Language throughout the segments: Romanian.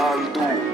Andu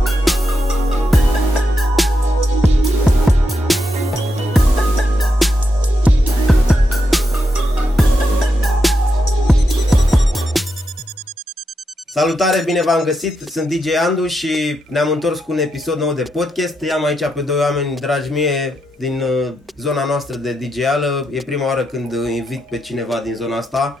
Salutare, bine v-am găsit, sunt DJ Andu și ne-am întors cu un episod nou de podcast. I-am aici pe doi oameni dragi mie din uh, zona noastră de DJ-ală. E prima oară când invit pe cineva din zona asta.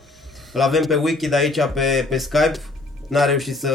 Îl avem pe Wiki de aici pe, pe Skype. N-a reușit să,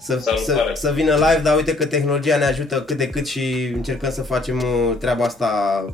să, să, să vină live, dar uite că tehnologia ne ajută cât de cât și încercăm să facem uh, treaba asta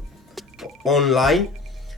online.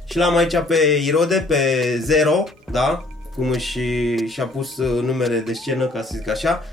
Și l-am aici pe Irode, pe Zero, da? Cum își și-a pus uh, numele de scenă, ca să zic așa.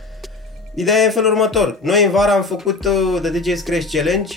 Ideea e în felul următor. Noi în vara am făcut uh, The DJ Scratch Challenge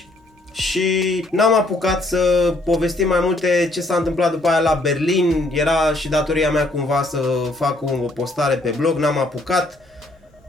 și n-am apucat să povestim mai multe ce s-a întâmplat după aia la Berlin. Era și datoria mea cumva să fac o postare pe blog, n-am apucat.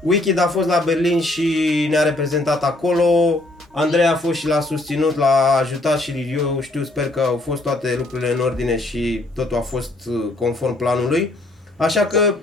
Wikid a fost la Berlin și ne-a reprezentat acolo. Andrei a fost și l-a susținut, l-a ajutat și eu știu, sper că au fost toate lucrurile în ordine și totul a fost uh, conform planului. Așa că,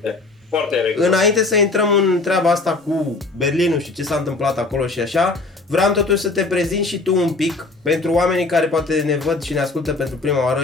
foarte înainte să intrăm în treaba asta cu Berlinul și ce s-a întâmplat acolo și așa, vreau totuși să te prezint și tu un pic pentru oamenii care poate ne văd și ne ascultă pentru prima oară.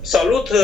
Salut, uh,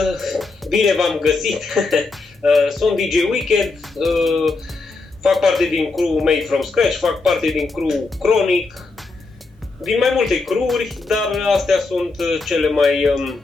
bine v-am găsit, uh, sunt DJ Wicked, uh, fac parte din crew Made From Scratch, fac parte din crew Chronic, din mai multe crew-uri, dar astea sunt cele mai, um,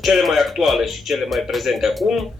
cele mai actuale și cele mai prezente acum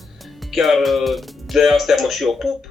chiar uh, de astea mă și ocup.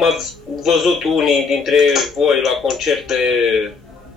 M-ați văzut unii dintre voi la concerte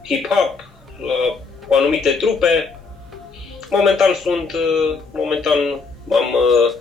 hip-hop, la, cu anumite trupe. Momentan sunt, uh, momentan m-am, uh,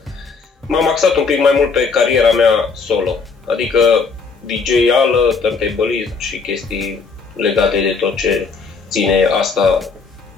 m-am axat un pic mai mult pe cariera mea solo. Adică DJ-ală, turntablism și chestii legate de tot ce ține asta,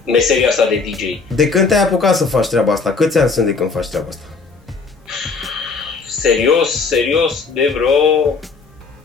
meseria asta de DJ. De când te-ai apucat să faci treaba asta? Câți ani sunt de când faci treaba asta? Serios, serios, de vreo,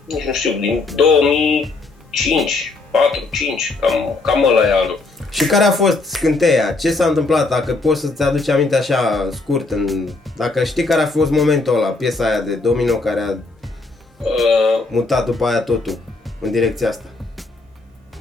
nici nu știu, din 2005, 4, 5, cam, cam ăla e anul. Și care a fost scânteia? Ce s-a întâmplat? Dacă poți să-ți aduci aminte așa scurt, în... dacă știi care a fost momentul ăla, piesa aia de domino care a uh, mutat după aia totul în direcția asta.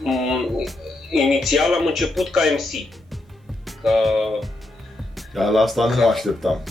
Um, inițial am început ca MC. Ca dar la asta nu așteptam.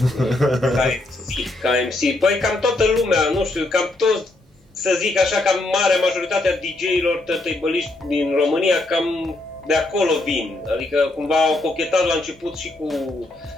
Ca MC, ca MC. Păi cam toată lumea, nu știu, cam toți, să zic așa, cam marea majoritatea DJ-ilor tătăibăliști din România, cam de acolo vin. Adică cumva au cochetat la început și cu,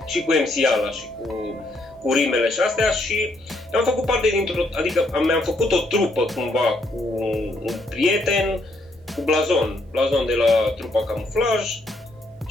și cu MC-ala și cu, cu rimele și astea și am făcut parte dintr-o, adică am, mi-am făcut o trupă cumva cu un prieten, cu Blazon, Blazon de la trupa Camuflaj,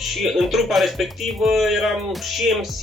și în trupa respectivă eram și MC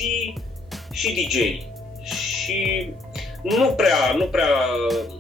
și DJ. Și nu prea, nu prea,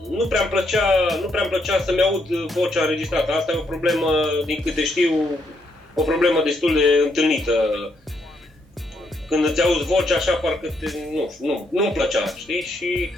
nu prea îmi plăcea, nu prea îmi plăcea să-mi aud vocea înregistrată. Asta e o problemă, din câte știu, o problemă destul de întâlnită. Când îți auzi vocea așa, parcă te, nu, nu, nu-mi plăcea, știi? Și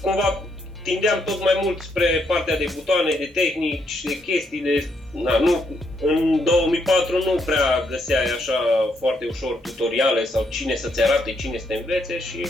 cumva tindeam tot mai mult spre partea de butoane, de tehnici, de chestii, de... Na, nu, în 2004 nu prea găseai așa foarte ușor tutoriale sau cine să-ți arate, cine să te învețe și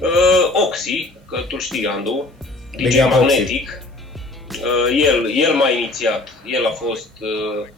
uh, Oxy, că tu știi, Andu, DJ Magnetic, uh, el, el m-a inițiat, el a fost, uh,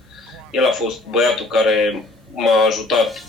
el a fost băiatul care m-a ajutat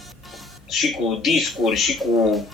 și cu discuri și cu,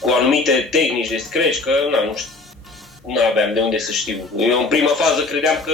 cu anumite tehnici de scratch, că na, nu știu, nu aveam de unde să știu. Eu în prima fază credeam că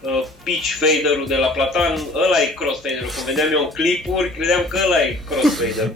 uh, pitch fader-ul de la Platan, ăla e crossfader-ul. Când vedeam eu în clipuri, credeam că ăla e crossfader.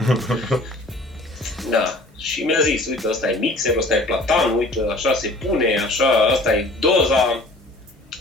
da. Și mi-a zis, uite, ăsta e mixer, ăsta e platan, uite, așa se pune, așa, asta e doza.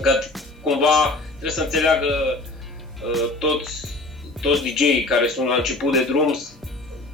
Că cumva trebuie să înțeleagă uh, toți, toți DJ-ii care sunt la început de drum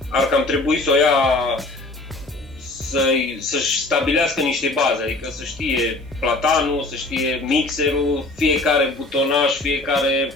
ar cam trebui să o ia să, să-și stabilească niște baze, adică să știe platanul, să știe mixerul, fiecare butonaj, fiecare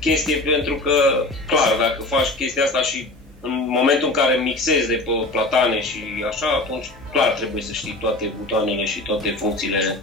chestie, pentru că, clar, dacă faci chestia asta și în momentul în care mixezi de pe platane și așa, atunci clar trebuie să știi toate butoanele și toate funcțiile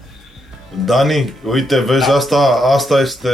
Dani, uite, vezi, asta, asta, este,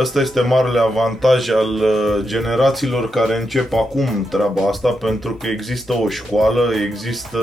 asta este marele avantaj al uh, generațiilor care încep acum treaba asta, pentru că există o școală, există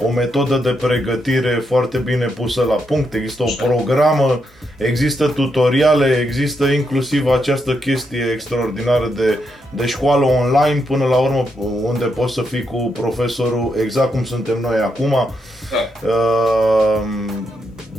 o metodă de pregătire foarte bine pusă la punct, există o programă, există tutoriale, există inclusiv această chestie extraordinară de, de școală online până la urmă unde poți să fii cu profesorul exact cum suntem noi acum. Da. Uh,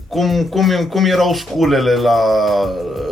cum, cum, cum erau sculele la,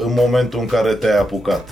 în momentul în care te-ai apucat?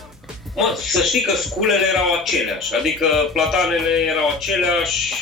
Mă, să știi că sculele erau aceleași, adică platanele erau aceleași,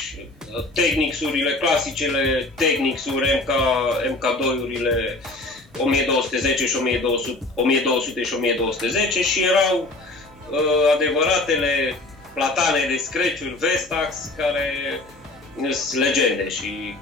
Technics-urile, clasicele Technics-uri, MK, MK2-urile 1210 și 1200, 1200 și 1210 și erau uh, adevăratele platane de scratch Vestax care sunt legende și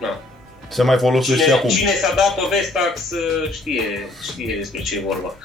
na, Se mai folosesc și Cine, acum. cine s-a dat pe Vestax uh, știe, știe despre ce e vorba.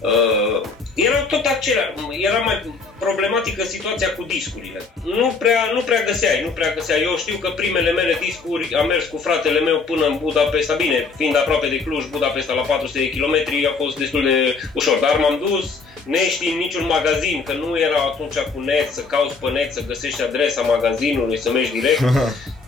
Uh, erau tot acelea, era mai problematică situația cu discurile. Nu prea, nu prea găseai, nu prea găseai. Eu știu că primele mele discuri am mers cu fratele meu până în Budapesta, bine, fiind aproape de Cluj, Budapesta la 400 de kilometri a fost destul de ușor, dar m-am dus neștiind niciun magazin, că nu era atunci cu net, să cauți pe net, să găsești adresa magazinului, să mergi direct.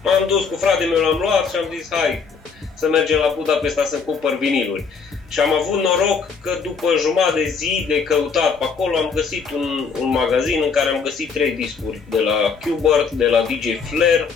M-am dus cu fratele meu, l-am luat și am zis, hai, să mergem la Budapesta să cumpăr viniluri. Și am avut noroc că după jumătate de zi de căutat pe acolo am găsit un, un magazin în care am găsit trei discuri de la Qbert, de la DJ Flair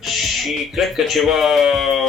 și cred că ceva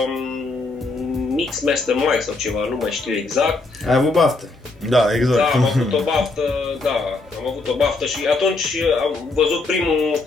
mm, Mixmaster Mike sau ceva, nu mai știu exact. Ai avut baftă. Da, exact. Da, am avut o baftă, da, am avut o baftă și atunci am văzut primul,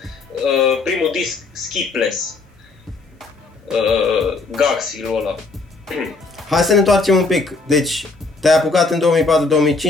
uh, primul disc Skipless, uh, Gaxi-ul ăla. Hai să ne întoarcem un pic. Deci, te-ai apucat în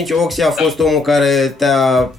2004-2005, Oxy a fost omul care te-a...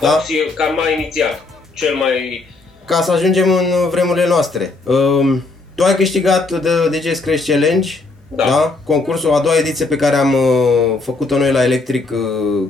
Da? Oxy e cam mai inițiat, cel mai... Ca să ajungem în vremurile noastre. Um, tu ai câștigat de DJ Scratch Challenge, Da. da? Concursul, a doua ediție pe care am uh, făcut-o noi la Electric uh,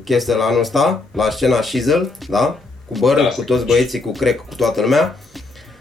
Castle anul ăsta, la scena Shizzle, da? Cu Băr, Da, cu toți băieții, cu Crack, cu toată lumea.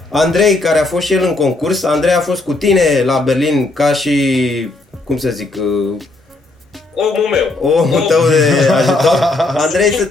Andrei, care a fost și el în concurs, Andrei a fost cu tine la Berlin ca și, cum să zic, uh, Omul meu. omul tău de ajutor. Andrei, să,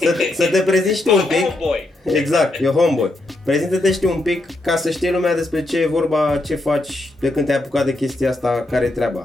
să, să te prezinti și tu un pic. Homeboy. Exact, e homeboy. Prezintă-te și tu un pic ca să știe lumea despre ce e vorba, ce faci de când te-ai apucat de chestia asta, care e treaba.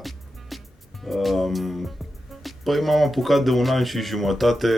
Um, păi m-am apucat de un an și jumătate.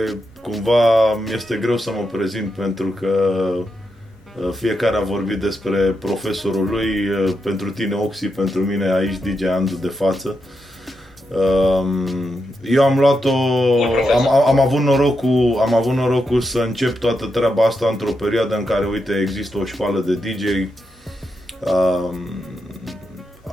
Cumva mi-este greu să mă prezint pentru că uh, fiecare a vorbit despre profesorul lui, uh, pentru tine Oxy, pentru mine aici DJ Andu de față. Um, Eu am luat-o, profesor. am, am, am avut norocul, am avut norocul să încep toată treaba asta într-o perioadă în care, uite, există o școală de DJ. Um,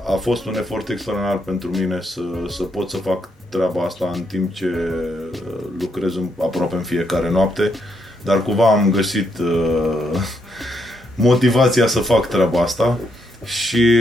a fost un efort extraordinar pentru mine să, să pot să fac treaba asta în timp ce uh, lucrez în, aproape în fiecare noapte, dar cumva am găsit uh, motivația să fac treaba asta și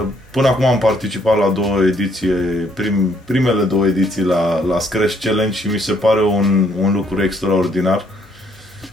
uh, până acum am participat la două ediții, prim, primele două ediții la, la Scratch Challenge și mi se pare un, un lucru extraordinar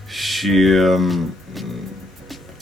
și um,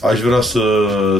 aș vrea să,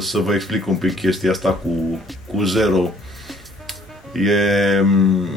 să vă explic un pic chestia asta cu, cu zero. E, m,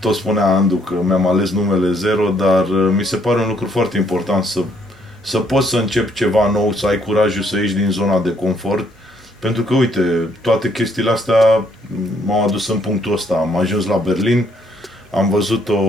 tot spunea Andu că mi-am ales numele Zero, dar uh, mi se pare un lucru foarte important să, să poți să începi ceva nou, să ai curajul să ieși din zona de confort. Pentru că, uite, toate chestiile astea m-au adus în punctul ăsta. Am ajuns la Berlin, am văzut o,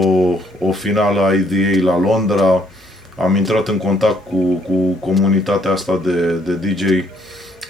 o finală IDA la Londra, am intrat în contact cu, cu comunitatea asta de, de DJ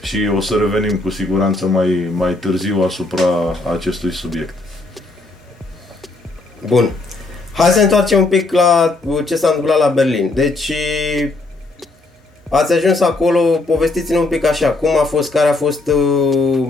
și o să revenim cu siguranță mai, mai târziu asupra acestui subiect. Bun. Hai să ne întoarcem un pic la uh, ce s-a întâmplat la Berlin. Deci, ați ajuns acolo, povestiți-ne un pic așa, cum a fost, care a fost, uh,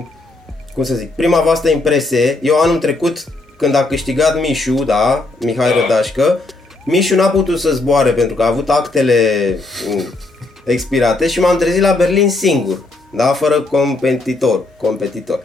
cum să zic, prima voastră impresie. Eu anul trecut, când a câștigat Mișu, da, Mihai Da. Rădașcă, Mișu n-a putut să zboare pentru că a avut actele uh, expirate și m-am trezit la Berlin singur, da, fără competitor, competitor.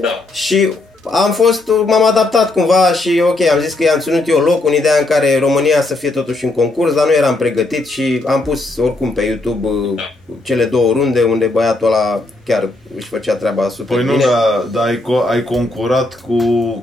Da. Și am fost, m-am adaptat cumva și ok, am zis că i-am ținut eu loc în ideea în care România să fie totuși în concurs, dar nu eram pregătit și am pus oricum pe YouTube uh, cele două runde unde băiatul ăla chiar își făcea treaba super Păi nu, bine. dar da, ai, co- ai concurat cu,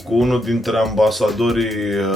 cu unul dintre ambasadorii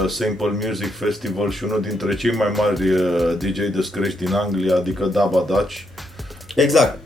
uh, Sample Music Festival și unul dintre cei mai mari uh, DJ de scratch din Anglia, adică Daba Dutch. Exact.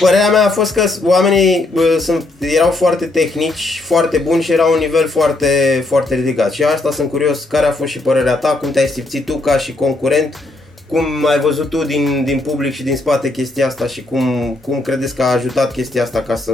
Părerea mea a fost că oamenii bă, sunt, erau foarte tehnici, foarte buni și erau un nivel foarte, foarte ridicat. Și asta sunt curios, care a fost și părerea ta, cum te-ai simțit tu ca și concurent, cum ai văzut tu din, din public și din spate chestia asta și cum, cum credeți că a ajutat chestia asta ca să,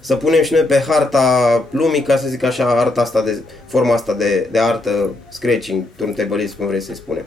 să punem și noi pe harta lumii, ca să zic așa, arta asta de, forma asta de, de artă, scratching, turntablism, cum vrei să-i spunem.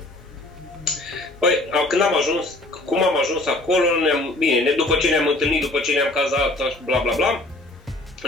Păi, am- când am ajuns, cum am ajuns acolo, ne-am, bine, ne- după ce ne-am întâlnit, după ce ne-am cazat, așa, bla bla bla,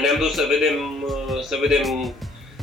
ne-am dus să vedem, uh, să vedem,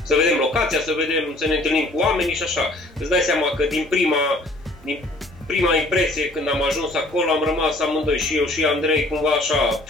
să vedem locația, să vedem, să ne întâlnim cu oamenii și așa. Îți dai seama că din prima, din prima impresie când am ajuns acolo am rămas amândoi și eu și Andrei cumva așa,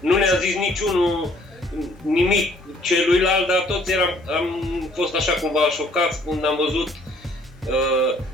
nu ne-a zis niciunul nimic celuilalt, dar toți eram, am fost așa cumva șocați când am văzut uh,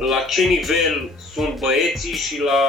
la ce nivel sunt băieții și la...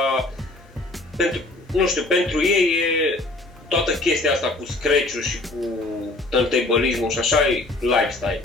Pentru, nu știu, pentru ei e toată chestia asta cu scratch și cu turntablismul și așa e lifestyle.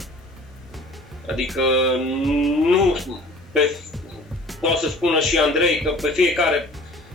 Adică nu pe, poate să spună și Andrei că pe fiecare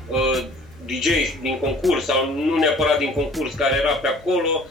uh, DJ din concurs sau nu neapărat din concurs care era pe acolo,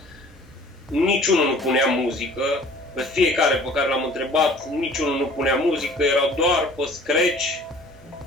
niciunul nu punea muzică, pe fiecare pe care l-am întrebat, niciunul nu punea muzică, erau doar pe scratch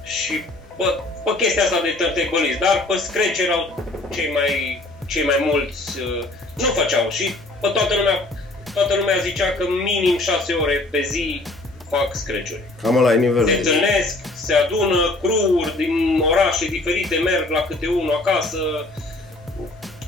și pe, pe chestia asta de turntablism, dar pe scratch erau cei mai, cei mai mulți, uh, nu făceau și pe toată lumea, toată lumea zicea că minim 6 ore pe zi fac scratch-uri. Cam ăla e nivelul. Se întâlnesc, se adună crew-uri din orașe diferite, merg la câte unul acasă.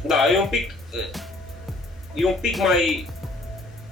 Da, e un pic, e un pic mai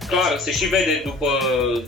clar, se și vede după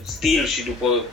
stil și după,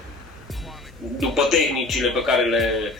după tehnicile pe care le,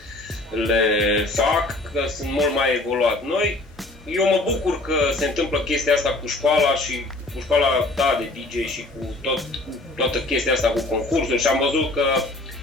le fac, că sunt mult mai evoluat. Noi, eu mă bucur că se întâmplă chestia asta cu școala și cu școala ta de DJ și cu tot, toată chestia asta cu concursul și am văzut că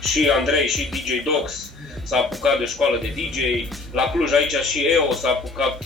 și Andrei și DJ Dox s-a apucat de școală de DJ, la Cluj aici și EO s-a apucat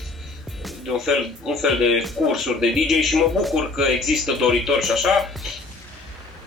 de un fel, un fel de cursuri de DJ și mă bucur că există doritori și așa,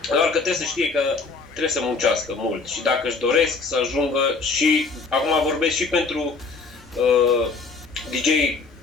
doar că trebuie să știe că trebuie să muncească mult și dacă își doresc să ajungă și, acum vorbesc și pentru uh, DJ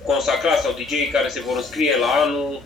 consacrați sau DJ care se vor înscrie la anul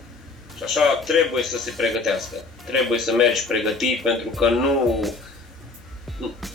și așa, trebuie să se pregătească. Trebuie să mergi pregătit pentru că nu...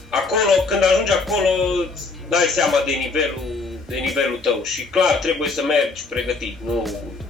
Acolo, când ajungi acolo, îți dai seama de nivelul, de nivelul tău și clar, trebuie să mergi pregătit. Nu,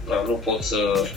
na, nu poți să...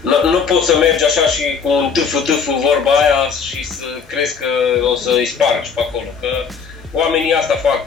Nu, nu poți să mergi așa și cu un tâfu tâfu vorba aia și să crezi că o să îi spargi pe acolo, că oamenii asta fac,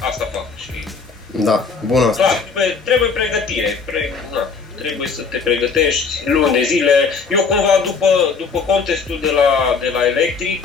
asta fac și Da, bun asta. Clar, trebuie, trebuie pregătire. Pre, na, trebuie să te pregătești luni de zile. Eu cumva după, după contestul de la, de la Electric,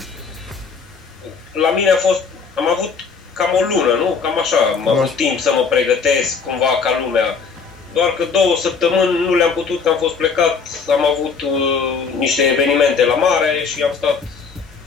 la mine a fost, am avut cam o lună, nu? Cam așa, am avut timp să mă pregătesc cumva ca lumea. Doar că două săptămâni nu le-am putut, că am fost plecat, am avut uh, niște evenimente la mare și am stat,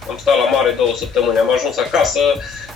am stat la mare două săptămâni. Am ajuns acasă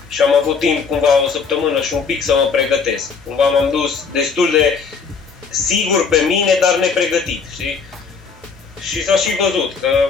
și am avut timp cumva o săptămână și un pic să mă pregătesc. Cumva m-am dus destul de sigur pe mine, dar nepregătit, știi? Și s-a și văzut că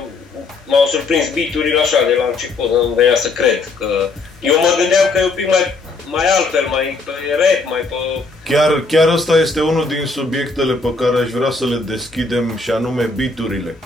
m-au surprins beaturile așa de la început, nu venea să cred că... Eu mă gândeam că e un pic mai, mai altfel, mai pe rap, mai pe... Chiar, chiar ăsta este unul din subiectele pe care aș vrea să le deschidem și anume biturile.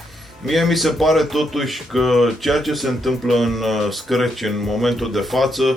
Mie mi se pare totuși că ceea ce se întâmplă în uh, Scratch în momentul de față uh,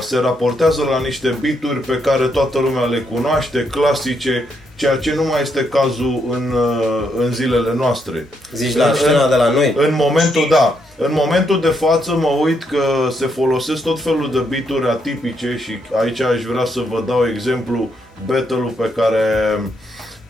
se raportează la niște bituri pe care toată lumea le cunoaște, clasice, ceea ce nu mai este cazul în, uh, în zilele noastre. Zici la În- scena de la noi? în momentul, da, în momentul de față mă uit că se folosesc tot felul de bituri atipice și aici aș vrea să vă dau exemplu battle-ul pe care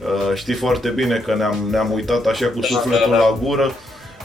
uh, știi foarte bine că ne-am, ne-am uitat așa cu sufletul da, da. la gură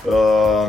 uh,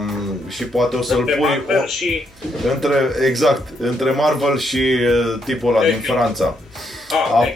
și poate o să-l Între pui Marvel o, și... între, exact, între Marvel și uh, tipul ăla din Exact. Franța. Ah, A, a,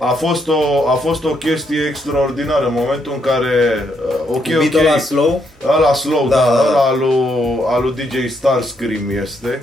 a. a, fost o, a fost o chestie extraordinară în momentul în care, uh, ok, Beatul ok, ăla slow, ăla slow, Da, da, da, da, da. ăla lui, al lui DJ Starscream este,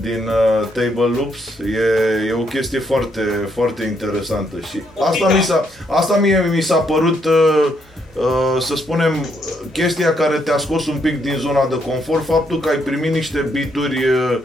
din uh, Table Loops, e, e o chestie foarte, foarte interesantă și asta, da. mi s-a, asta mie mi s-a părut, uh, uh, să spunem, chestia care te-a scos un pic din zona de confort, faptul că ai primit niște bituri uh,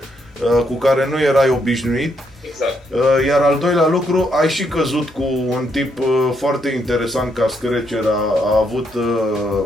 uh, cu care nu erai obișnuit, Exact. Uh, Iar al doilea lucru, ai și căzut cu un tip uh, foarte interesant ca screcer. A, a avut uh,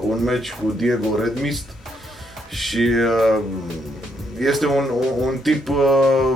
un match cu Diego Redmist și uh, este un, un, un tip uh,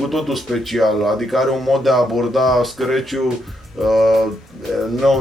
cu totul special, adică are un mod de a aborda screciul uh, ne-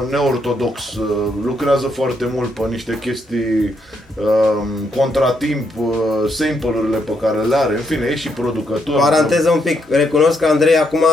neortodox. Uh, lucrează foarte mult pe niște chestii uh, contratimp, uh, sample-urile pe care le are, în fine, e și producător. Paranteză un pic, recunosc că Andrei acum,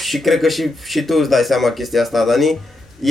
și cred că și, și tu îți dai seama chestia asta, Dani, e,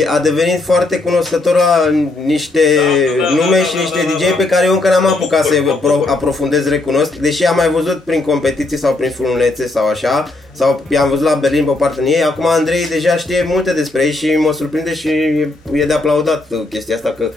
a devenit foarte cunoscător la niște Da, da, da, nume da, și da, niște da, da, DJ da. pe care eu încă n-am Mă apucat bucur, să mă pro, bucur. aprofundez, recunosc, deși am mai văzut prin competiții sau prin filmulețe sau așa, sau i-am văzut la Berlin pe o parte din ei, acum Andrei deja știe multe despre ei și mă surprinde și e- e de aplaudat uh, chestia asta că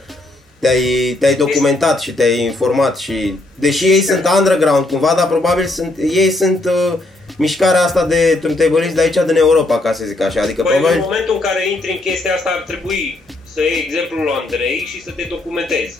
te-ai, te-ai documentat și te-ai informat și deși ei sunt underground cumva, dar probabil sunt, ei sunt uh, mișcarea asta de turntabliști de aici din Europa, ca să zic așa, adică Păi în probabil... momentul în care intri în chestia asta ar trebui să iei exemplul lui Andrei și să te documentezi.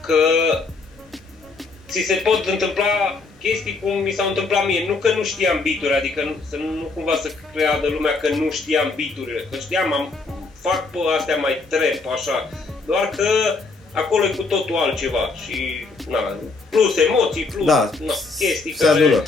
Că ți se pot întâmpla chestii cum mi s-au întâmplat mie. Nu că nu știam bituri, adică nu, să nu cumva să creadă lumea că nu știam biturile. Că știam, am, fac pe astea mai trep, așa. Doar că acolo e cu totul altceva și na, plus emoții, plus Da, na, chestii se care... adună.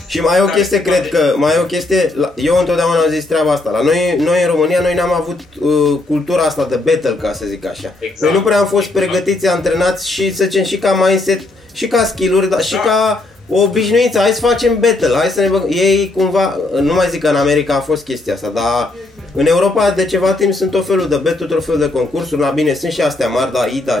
Și mai e o care chestie, se cred poate- că, mai e o chestie, la- eu întotdeauna am zis treaba asta, la noi, noi în România, noi n-am avut uh, cultura asta de battle, ca să zic așa. Exact. Noi nu prea am fost Exact. pregătiți, antrenați și, să zicem, și ca mindset, și ca skill-uri, dar și Da. ca o obișnuință, hai să facem battle, hai să ne băgăm. Ei cumva, nu mai zic că în America a fost chestia asta, dar în Europa de ceva timp sunt tot felul de battle, tot felul de concursuri, la bine, sunt și astea mari, da, IDA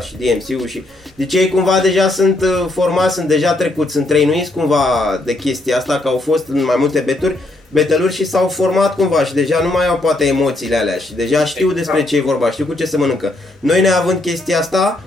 și DMC-ul și... Deci ei cumva deja sunt uh, formați, sunt deja trecuți, sunt trăinuiți cumva de chestia asta, că au fost în mai multe beturi, beteluri și s-au format cumva și deja nu mai au poate emoțiile alea și deja știu Exact. despre ce e vorba, știu cu ce se mănâncă. Noi neavând chestia asta,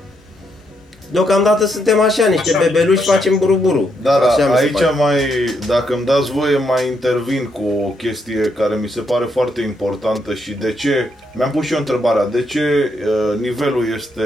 deocamdată suntem așa, niște Așa, bebeluși, așa. facem buruburu. Da, așa da, mi se aici pare. mai, dacă îmi dați voie, mai intervin cu o chestie care mi se pare foarte importantă și de ce, mi-am pus și eu întrebarea, de ce uh, nivelul este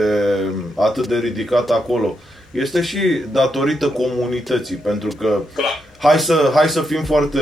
atât de ridicat acolo? Este și datorită comunității, pentru că Clar. hai să, hai să fim foarte,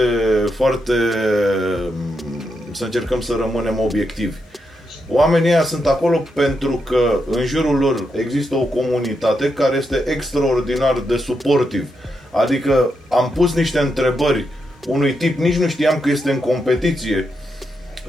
foarte, să încercăm să rămânem obiectivi. Oamenii ăia sunt acolo pentru că în jurul lor există o comunitate care este extraordinar de suportiv. Adică am pus niște întrebări unui tip, nici nu știam că este în competiție.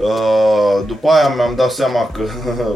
Uh, După aia mi-am dat seama că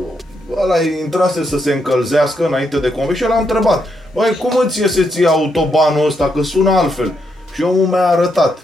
ăla intrase să se încălzească înainte de competiție și l-am întrebat Băi, cum îți iese ție autobanul ăsta, că sună altfel? Și omul mi-a arătat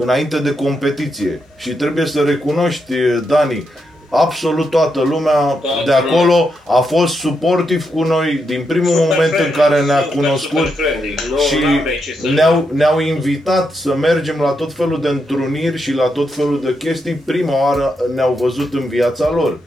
înainte de competiție. Și trebuie să recunoști, Dani, absolut toată lumea Toată de acolo a fost suportiv cu noi din primul Super moment în friendly, care ne-a super, cunoscut super friendly. Nu, și n-aveai ce să- ne-au, ne-au invitat să mergem la tot felul de întruniri și la tot felul de chestii. Prima oară ne-au văzut în viața lor.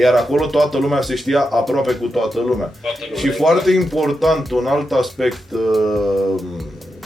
Iar acolo toată lumea se știa aproape cu toată lumea. Toată lumea, și exact. foarte important, un alt aspect, uh,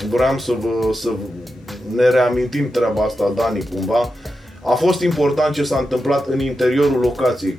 vreau să, vă, să ne reamintim treaba asta, Dani, cumva. A fost important ce s-a întâmplat în interiorul locației.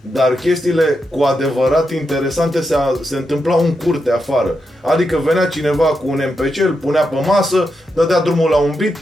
Dar chestiile cu adevărat interesante se, se întâmplau în curte afară. Adică venea cineva cu un MPC, îl punea pe masă, dădea drumul la un beat,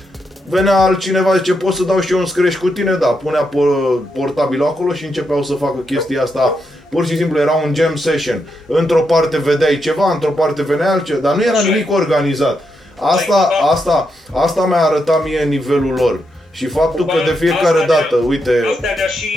venea altcineva, zice, pot să dau și eu un scratch cu tine? Da, punea por- portabilul acolo și începeau să facă chestia asta. Pur și simplu era un jam session. Într-o parte vedeai ceva, într-o parte venea altceva, dar nu era Așa e. nimic organizat. Asta, Exact. asta, asta mi-a arătat mie nivelul lor. Și faptul că Cumva, de fiecare asta dată, ne-a- uite, Asta ne-a și,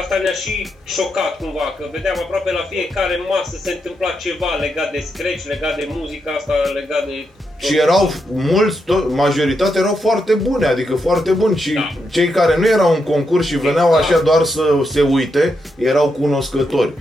asta ne-a și șocat cumva, că vedeam aproape la fiecare masă se întâmpla ceva legat de scratch, legat de muzica asta, legat de... Și erau mulți, to- majoritatea erau foarte bune, adică foarte buni și Da. cei care nu erau în concurs și veneau așa doar să se uite, erau cunoscători.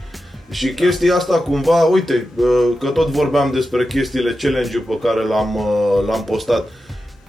Și chestia asta cumva, uite, uh, că tot vorbeam despre chestiile challenge-ul pe care l-am, uh, l-am postat.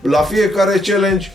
La fiecare challenge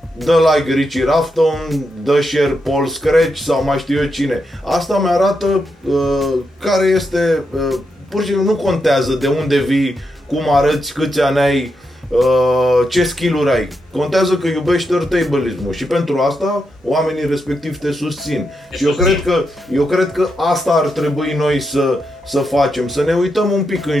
dă like Richie Rafton, dă share Paul Scratch sau mai știu eu cine. Asta mi arată uh, care este, uh, pur și simplu nu contează de unde vii, cum arăți, câți ani ai, uh, ce skill-uri ai. Contează că iubești turntablismul și pentru asta oamenii respectiv te susțin. Și eu cred că, eu cred că asta ar trebui noi să, să facem, să ne uităm un pic în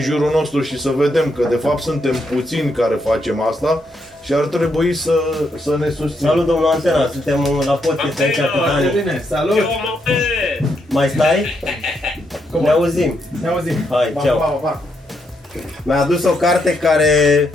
jurul nostru și să vedem că de fapt suntem puțini care facem asta și ar trebui să, să ne susținem. Salut domnul Antena, suntem la podcast aici Antena, cu Dani. Bine, salut! Eu mă pe... Mai stai? Cum Ne auzim. Ne auzim. Hai, Pa, ceau. Pa, pa, pa. Mi-a adus o carte care...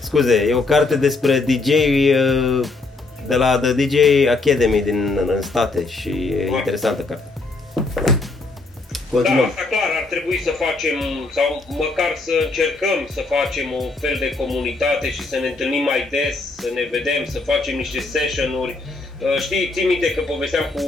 Scuze, e o carte despre DJ uh, de la The DJ Academy din în state și e interesantă carte. Da, Continuăm. asta clar, ar trebui să facem, sau măcar să încercăm să facem un fel de comunitate și să ne întâlnim mai des, să ne vedem, să facem niște session-uri. Uh, Știi, ții minte că povesteam cu,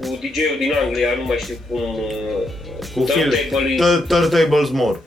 cu DJ-ul din Anglia, nu mai știu cum... uh, Cu Phil, Turntable-ii- Tur- Turntables More.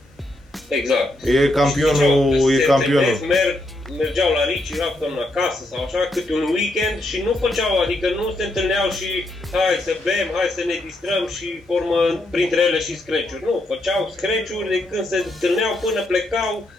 Exact. E campionul, Ziceau, e se campionul. întâlnesc, Merg, mergeau la Ricci Rapton acasă sau așa, câte un weekend și nu făceau, adică nu se întâlneau și hai să bem, hai să ne distrăm și formă printre ele și screciuri. Nu, făceau screciuri de când se întâlneau până plecau,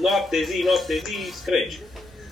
noapte zi, noapte zi, screci.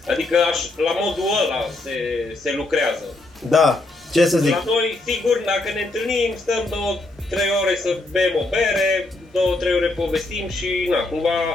Adică aș, la modul ăla se, se lucrează. Da, ce să zic? La noi, sigur, dacă ne întâlnim, stăm două, trei ore să bem o bere, două, trei ore povestim și, na, cumva,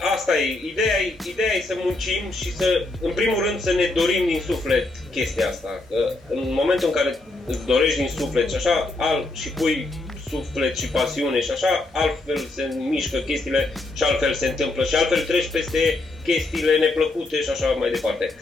asta e. Ideea, e, ideea e să muncim și să, în primul rând, să ne dorim din suflet chestia asta. Că în momentul în care îți dorești din suflet și așa, al, și pui suflet și pasiune și așa, altfel se mișcă chestiile și altfel se întâmplă și altfel treci peste chestiile neplăcute și așa mai departe.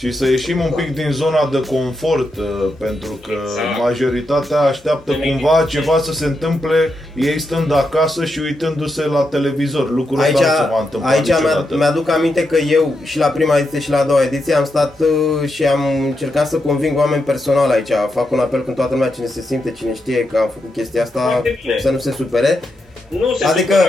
Și să ieșim un pic din zona de confort, uh, pentru că Exact. majoritatea așteaptă Nimic. cumva ceva să se întâmple ei stând acasă și uitându-se la televizor. Lucrul Aici, ăsta nu se va întâmpla aici mi-a- niciodată. mi-aduc aminte că eu și la prima ediție și la a doua ediție am stat uh, și am încercat să conving oameni personal aici. Fac un apel când toată lumea cine se simte, cine știe că am făcut chestia asta, Foarte bine. să nu se supere. Nu se Adică supără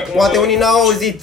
acum, poate unii n-au auzit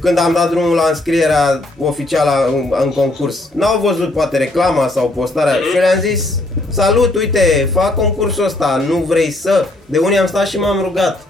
când am dat drumul la înscrierea oficială în, în concurs. N-au văzut poate reclama sau postarea Mhm. și eu le-am zis Salut, uite, fac concursul ăsta, nu vrei să? De unii am stat și m-am rugat.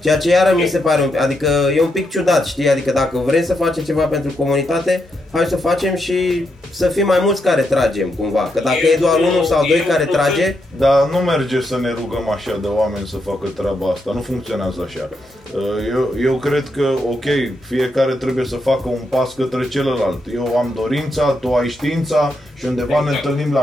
Ceea ce iară mi se pare un pic, adică e un pic ciudat, știi? Adică dacă vrem să facem ceva pentru comunitate, hai să facem și să fim mai mulți care tragem cumva. Că dacă Eu e doar nu- unul sau doi eu care nu trage, Dar nu merge să ne rugăm așa de oameni să facă treaba asta, nu funcționează așa. Uh, Eu, eu cred că, ok, fiecare trebuie să facă un pas către celălalt. Eu am dorința, tu ai știința și undeva ne Exact. întâlnim la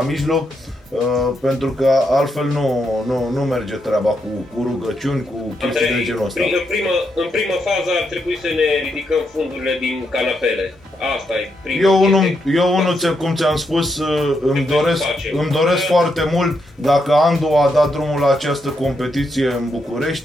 mijloc, uh, pentru că altfel nu, nu, nu merge treaba cu, cu rugăciuni, cu chestii de Andrei, genul ăsta. prim- în, primă, în primă fază ar trebui să ne ridicăm fundurile din canapele. Asta e prima Eu unul, chestie. eu unul ți- cum ți-am spus, uh, îmi Trebuie doresc, să facem. îmi doresc foarte mult dacă Andu a dat drumul la această competiție în București.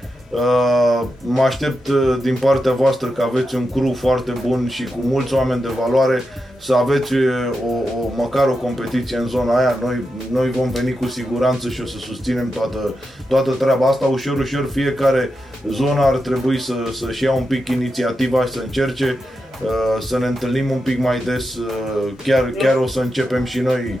Uh, Mă aștept uh, din partea voastră că aveți un crew foarte bun și cu mulți oameni de valoare să aveți uh, o, o, măcar o competiție în zona aia. Noi, noi vom veni cu siguranță și o să susținem toată, toată treaba asta. Ușor, ușor, fiecare zonă ar trebui să, să-și ia un pic inițiativa și să încerce Uh, să ne întâlnim un pic mai des, uh, chiar, chiar o să începem și noi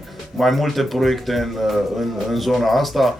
mai multe proiecte în, uh, în, în zona asta.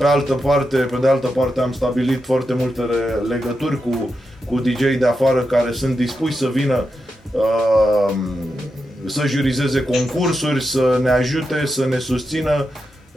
Uh, Pe altă parte, pe de altă parte am stabilit foarte multe re- legături cu, cu DJ de afară care sunt dispuși să vină uh, să jurizeze concursuri, să ne ajute, să ne susțină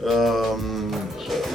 uh,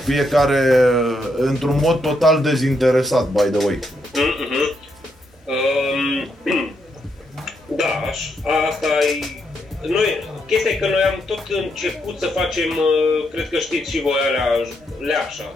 fiecare într-un mod total dezinteresat, by the way. Mhm. Um, da, aș, asta e... Noi, chestia e că noi am tot început să facem, uh, cred că știți și voi alea, leapșa.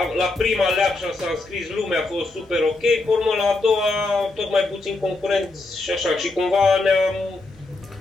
Am- La prima leapșa s-a înscris lumea, a fost super ok, pe urmă la a doua tot mai puțin concurenți și așa, și cumva ne-am...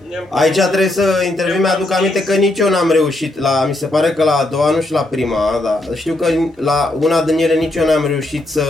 ne-am Aici trebuie să intervin, mi-aduc aminte că nici eu n-am reușit, la, mi se pare că la a doua, nu și la prima, da. Știu că la una din ele nici eu n-am reușit să,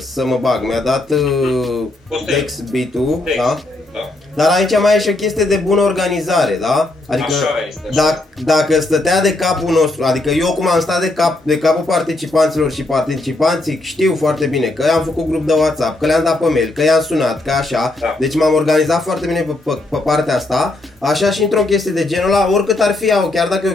să mă bag. Mi-a dat uh, Costel. Dex beat-ul, Text, da? Da. Dar aici mai e și o chestie de bună organizare, da? Adică Așa este, așa. Dacă, dacă stătea de capul nostru, adică eu cum am stat de, cap, de capul participanților și participanții știu foarte bine că am făcut grup de WhatsApp, că le-am dat pe mail, că i-am sunat, că așa. Da. Deci m-am organizat foarte bine pe, pe, pe partea asta. Așa și într-o chestie de genul ăla, oricât ar fi ea, chiar dacă e o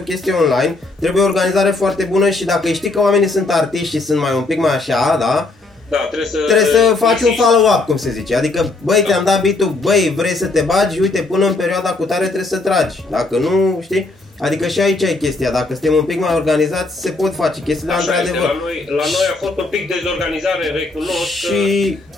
chestie online, trebuie o organizare foarte bună și dacă știi că oamenii sunt artiști și sunt mai un pic mai așa, da? Da, trebuie să... Trebuie să faci un insisti. follow-up, cum se zice. Adică, băi, te-am dat beat băi, vrei să te bagi, uite, până în perioada cu tare trebuie să tragi. Dacă nu, știi? Adică și aici e chestia, dacă suntem un pic mai organizați, se pot face chestiile Așa este, într-adevăr. la noi, la noi a fost un pic dezorganizare, recunosc Și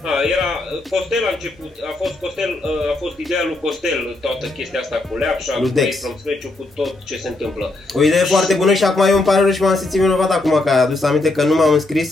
că... A, era, Costel a început, a fost Costel, uh, a fost ideea lui Costel, toată chestia asta cu leapșa, Lui cu Dex. Face from scratch cu tot ce se întâmplă. o idee foarte bună și acum eu îmi pare rău și m-am simțit vinovat acum că ai adus aminte că nu m-am înscris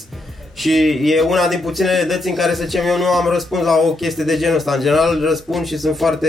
și e una din puținele dăți în care, să zicem, eu nu am răspuns la o chestie de genul ăsta. În general răspund și sunt foarte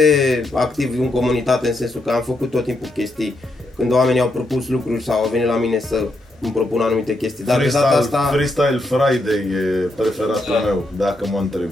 activ în comunitate, în sensul că am făcut tot timpul chestii când oamenii au propus lucruri sau au venit la mine să îmi propun anumite chestii. Dar de data Freestyle, asta... Freestyle Friday e preferatul Da. meu, dacă mă întreb.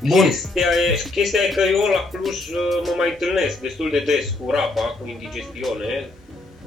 Bun. Chestia e, chestia e că eu la Cluj uh, mă mai întâlnesc destul de des cu Rapa, cu Indigestione.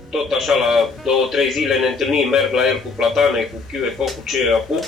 Tot așa la două, trei zile ne întâlnim, merg la el cu platane, cu QFO, cu ce apuc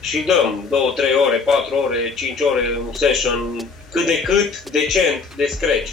și dăm două, trei ore, patru ore, cinci ore un session cât de cât decent de scratch.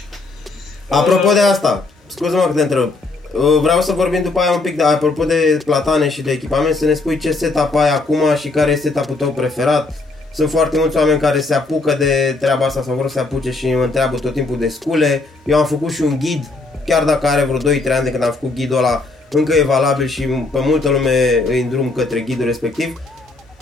Apropo de asta, scuze-mă că te întreb. Uh, Vreau să vorbim după aia un pic de, apropo de platane și de echipament, să ne spui ce setup ai acum și care este setup-ul tău preferat. Sunt foarte mulți oameni care se apucă de treaba asta sau vor să se apuce și mă întreabă tot timpul de scule. Eu am făcut și un ghid, chiar dacă are vreo 2-3 ani de când am făcut ghidul ăla, încă e valabil și pe multă lume îi îndrum către ghidul respectiv.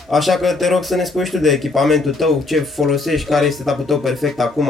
Așa că te rog să ne spui și tu de echipamentul tău, ce folosești, care este setup-ul tău perfect acum,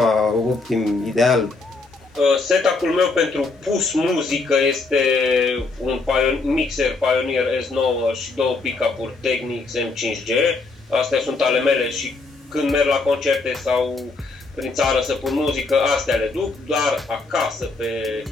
optim, ideal. Uh, Setup-ul meu pentru pus muzică este un Pion- mixer Pioneer S9 și două pick-up-uri Technics M5G. Astea sunt ale mele și când merg la concerte sau prin țară să pun muzică, astea le duc, dar acasă pe,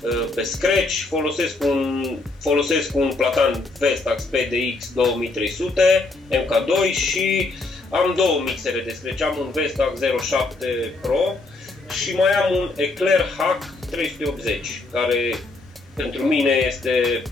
uh, pe Scratch folosesc un, folosesc un platan Vestax PDX 2300 MK2 și am două mixere de Scratch. Am un Vestax 07 Pro și mai am un Eclair Hack 380, care pentru mine este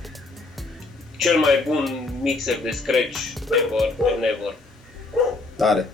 cel mai bun mixer de scratch ever and ever. Tare.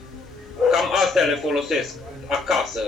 Cam astea le folosesc acasă.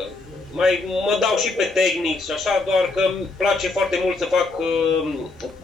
Mai mă dau și pe Technics și așa, doar că îmi place foarte mult să fac uh,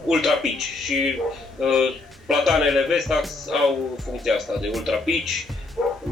ultra pitch și uh, platanele Vestax au funcția asta de ultra pitch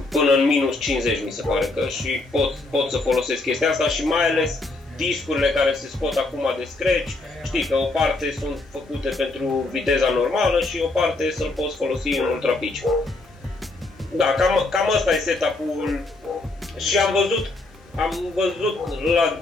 până în minus 50 mi se pare că și pot, pot să folosesc chestia asta și mai ales discurile care se scot acum de scratch, știi că o parte sunt făcute pentru viteza normală și o parte să-l poți folosi în ultra pitch. Da, cam, cam asta e setup-ul și am văzut am văzut la,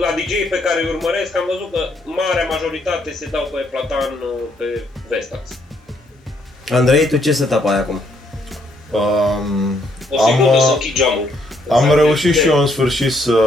la DJ pe care îi urmăresc, am văzut că marea majoritate se dau pe platan pe Vestax. Andrei, tu ce setup ai acum? Um, O secundă am, să uh, închid geamul. Am reușit și eu în sfârșit să,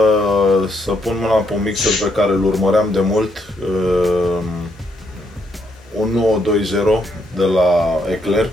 să pun mâna pe un mixer pe care îl urmăream de mult. Uh, un 920 de la Eclair.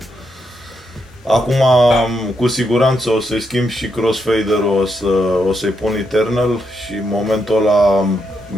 Acum am- cu siguranță o să-i schimb și crossfader o, să, o să-i pun Eternal și în momentul ăla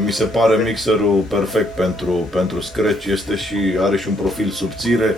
mi se pare mixerul perfect pentru, pentru Scratch. Este și, are și un profil subțire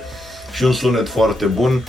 și un sunet foarte bun.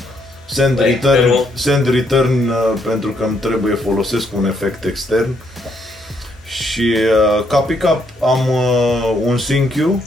Send Da, return, Eternal. send return uh, pentru că îmi trebuie folosesc un efect extern. Și uh, ca pick-up am uh, un SyncQ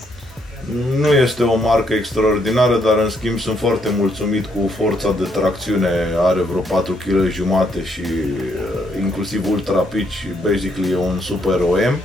nu este o marcă extraordinară, dar în schimb sunt foarte mulțumit cu forța de tracțiune, are vreo 4 kg jumate și uh, inclusiv ultra pitch, basically e un super OM.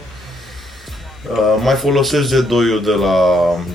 Uh, mai folosesc Z2-ul de la,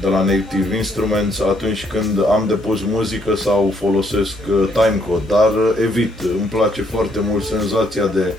de la Native Instruments atunci când am depus muzică sau folosesc uh, timecode, dar uh, evit, îmi place foarte mult senzația de,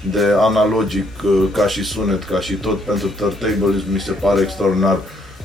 de analogic uh, ca și sunet, ca și tot pentru turntablism mi se pare extraordinar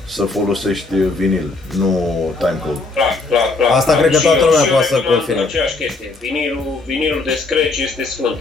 să folosești vinil, nu timecode. Clar, clar, clar. Asta clar. cred că Și toată eu- lumea și eu poate să recomand confirme. Aceeași chestie. Vinilul, vinilul de scratch este sfânt.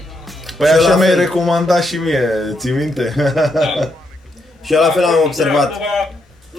Păi Și așa la mi-ai fel. recomandat și mie, ții minte? Da. Și eu la fel am observat. Acum,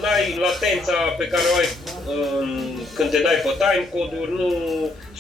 n-ai latența pe care o ai um, când te dai pe timecode-uri, nu,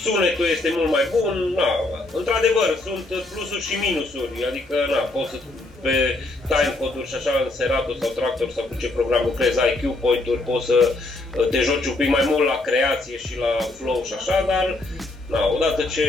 sunetul este mult mai bun, na, într-adevăr, sunt plusuri și minusuri, adică, na, poți să pe timecode-uri și așa în Serato sau Tractor sau cu ce program lucrezi, ai cue point-uri, poți să uh, te joci un pic mai mult la creație și la flow și așa, dar, na, odată ce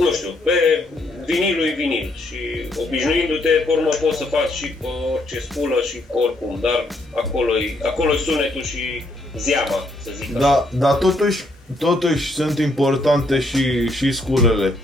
nu știu, pe vinilul e vinil și obișnuindu-te, pe urmă poți să faci și pe orice spulă și pe oricum, dar acolo e, acolo sunetul și zeama, să zic Da, așa. dar totuși, totuși sunt importante și, și sculele,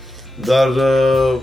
dar uh,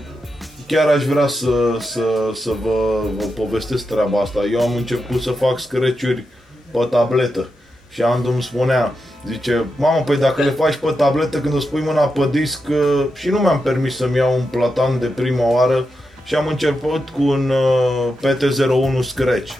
chiar aș vrea să, să, să vă, vă povestesc treaba asta. Eu am început să fac screciuri pe tabletă și Andu îmi spunea, Zice, mamă, păi dacă le faci pe tabletă când îți pui mâna pe disc uh, și nu mi-am permis să-mi iau un platan de prima oară și am început cu un uh, PT01 Scratch.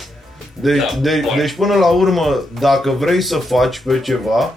Deci, da, de, deci până la urmă, dacă vrei să faci pe ceva,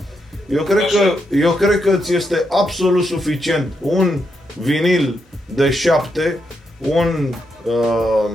eu cred, că, eu cred că ți este absolut suficient un vinil de 7, un uh,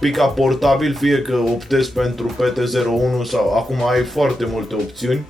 pica portabil, fie că optezi pentru PT01 sau acum ai foarte multe opțiuni.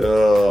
Uh,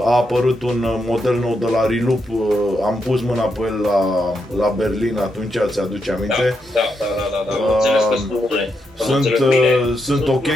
a apărut un model nou de la Reloop, uh, am pus mâna pe el la, la Berlin atunci, ți aduce aminte? Da, da, da, da, da, da. înțeles că sunt bune. Sunt, uh, sunt ok,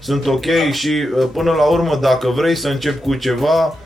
sunt ok da. și până la urmă dacă vrei să începi cu ceva,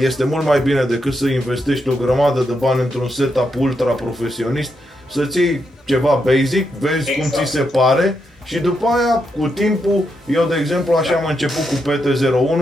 este mult mai bine decât să investești o grămadă de bani într-un setup ultra profesionist să-ți iei ceva basic, vezi exact. cum ți se pare și după aia, cu timpul, eu de exemplu așa am început cu PT01,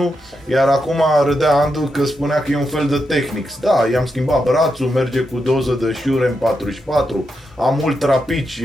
iar acum râdea Andu că spunea că e un fel de Technics. Da, i-am schimbat brațul, merge cu doză de Shure M44, am ultra pitch,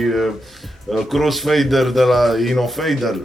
crossfader de la Inofader,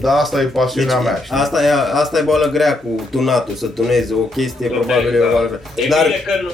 dar asta e pasiunea deci, mea. Știi? Asta e, asta e boală grea cu tunatul, să tunezi o chestie, probabil e o boală grea. E Dar... bine că nu,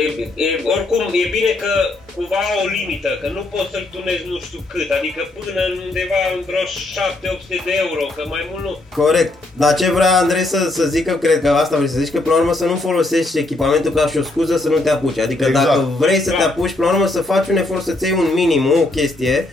e, e, oricum, e bine că cumva o limită, că nu poți să-l tunezi nu știu cât, adică până undeva în vreo 7-800 de euro, că mai mult nu. Corect. Dar ce vrea Andrei să, să zică, cred că asta vrei să zici, că până la urmă să nu folosești echipamentul ca și o scuză să nu te apuci. Adică exact. dacă vrei să da. te apuci, până la urmă să faci un efort să-ți iei un minim, o chestie,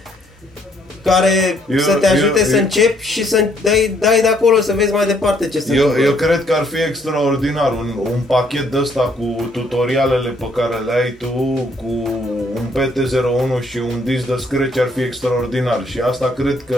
care eu, să te ajute eu, să eu, începi și să dai, dai de acolo să vezi mai departe ce se eu, eu cred că ar fi extraordinar un, un pachet de ăsta cu tutorialele pe care le ai tu, cu un PT01 și un disc de scratch ar fi extraordinar și asta cred că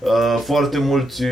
Uh, foarte mulți uh,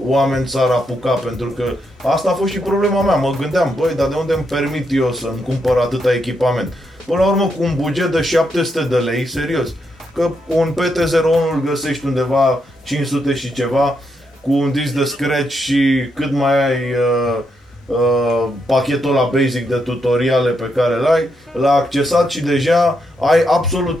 oameni s-ar apuca pentru că asta a fost și problema mea. Mă gândeam, băi, dar de unde îmi permit eu să-mi cumpăr atâta echipament? Până la urmă, cu un buget de 700 de lei, serios, că un PT01 îl găsești undeva 500 și ceva cu un disc de scratch și cât mai ai uh, uh, pachetul la basic de tutoriale pe care l-ai, l-a accesat și deja ai absolut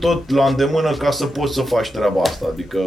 tot la îndemână ca să poți să faci treaba asta. Adică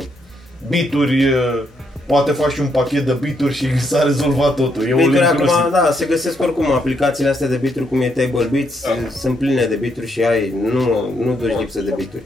bituri, uh, poate faci un pachet de bituri și s-a rezolvat totul. E bituri acum, da, se găsesc oricum aplicațiile astea de bituri cum e Table Beats, da. sunt pline de bituri și ai, nu, nu duci lipsă de bituri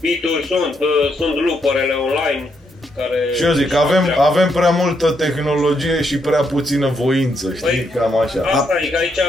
bituri sunt, sunt luporele online care... Și eu zic, avem, avem prea multă tehnologie și prea puțină voință, știi, păi, cam așa. Asta e, că aici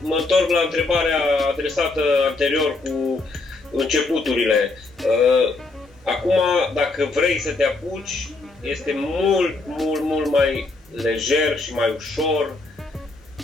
mă întorc la întrebarea adresată anterior cu începuturile. Uh, acum, dacă vrei să te apuci, este mult, mult, mult mai lejer și mai ușor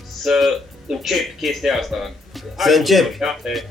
să începi chestia asta. Să începi.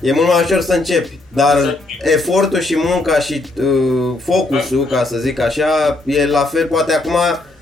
E mult mai ușor să începi. Dar efortul și munca și uh, focusul, ca să zic așa, e la fel. Poate acum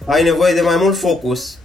ai nevoie de mai mult focus.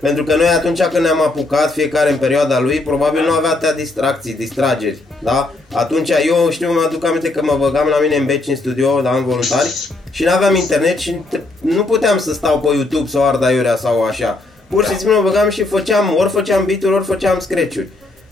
Pentru că noi atunci când ne-am apucat, fiecare în perioada lui, probabil nu avea atâtea distracții, distrageri, da? Atunci eu știu, mă aduc aminte că mă băgam la mine în beci în studio, da, în voluntari și nu aveam internet și nu puteam să stau pe YouTube sau arda iurea sau așa. Pur și simplu mă băgam și făceam, ori făceam beat ori făceam scratch-uri.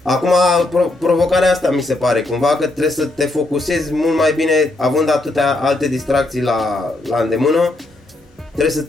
Acum, pro- provocarea asta mi se pare, cumva că trebuie să te focusezi mult mai bine, având atâtea alte distracții la, la îndemână, trebuie să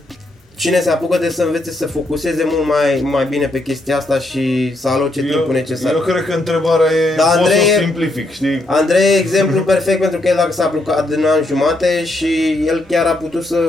cine se apucă de să învețe să focuseze mult mai, mai bine pe chestia asta și să aloce eu, timpul necesar. Eu cred că întrebarea e, da, Andrei, să o simplific, știi? Andrei e exemplu perfect pentru că el dacă s-a apucat de un an jumate și el chiar a putut să,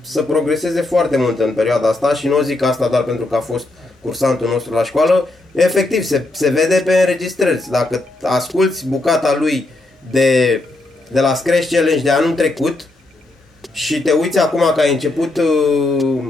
să progreseze foarte mult în perioada asta și nu zic asta doar pentru că a fost cursantul nostru la școală, efectiv se, se vede pe înregistrări. Dacă asculti bucata lui de, de la Scratch Challenge de anul trecut, și te uiți acum că ai început uh,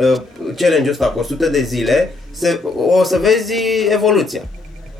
uh, challenge-ul ăsta cu 100 de zile, se, o să vezi evoluția.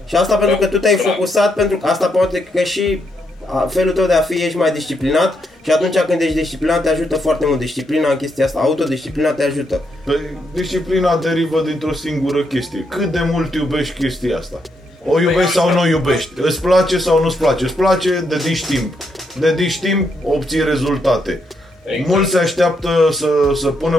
Și asta pentru că tu te-ai Clar. focusat, pentru că asta poate că și a, felul tău de a fi ești mai disciplinat și atunci când ești disciplinat te ajută foarte mult disciplina în chestia asta, autodisciplina te ajută. Păi, disciplina derivă dintr-o singură chestie. Cât de mult iubești chestia asta? O iubești sau nu o iubești? Îți place sau nu-ți place? Îți place? Dedici timp. Dedici timp, obții rezultate. Exact. Mulți se așteaptă să, să pună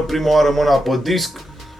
prima oară mâna pe disc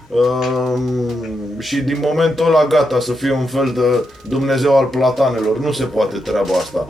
um, și din momentul ăla gata să fie un fel de Dumnezeu al platanelor. Nu se poate treaba asta.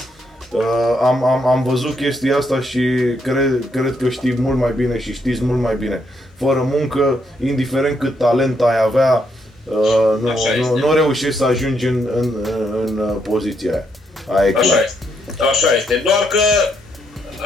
Uh, am, am, am văzut chestia asta și cred, cred că știi mult mai bine și știți mult mai bine. Fără muncă, indiferent cât talent ai avea, uh, nu, Așa nu, este. nu reușești să ajungi în, în, în, în uh, poziția aia. Aia e clar. Așa este. Așa este. Doar că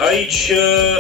aici uh,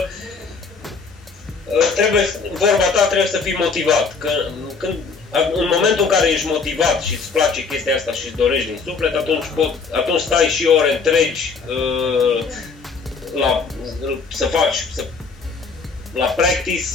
uh, trebuie, vorba ta trebuie să fii motivat. Că, când, în momentul în care ești motivat și îți place chestia asta și îți dorești din suflet, atunci, pot, atunci stai și ore întregi uh, la, să faci, să, la practice,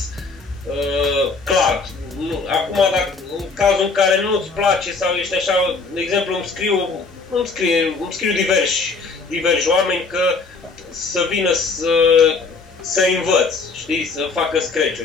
uh, clar. Nu, acum, dacă, în cazul în care nu-ți place sau ești așa, de exemplu, îmi scriu, îmi, scrie, îmi scriu diversi, diversi oameni că să vină să, să învăț, știi, să facă scratch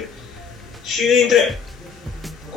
Și îi întreb,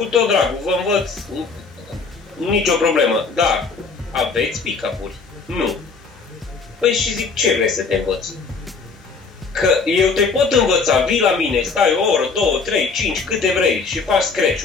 cu tot dragul, vă învăț, nicio problemă, dar aveți pick-up-uri? Nu. Păi și zic, ce vrei să te învăț? Că eu te pot învăța, vii la mine, stai o oră, două, trei, cinci, câte vrei și faci scratch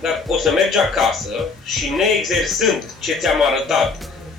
Dar o să mergi acasă și neexersând ce ți-am arătat,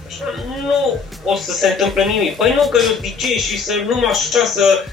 așa, nu o să se întâmple nimic. Păi nu că eu DJ și să numai așa să,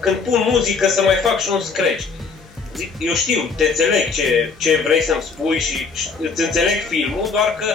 când pun muzică, să mai fac și un scratch. Zic, eu știu, te înțeleg ce, ce vrei să-mi spui și îți înțeleg filmul, doar că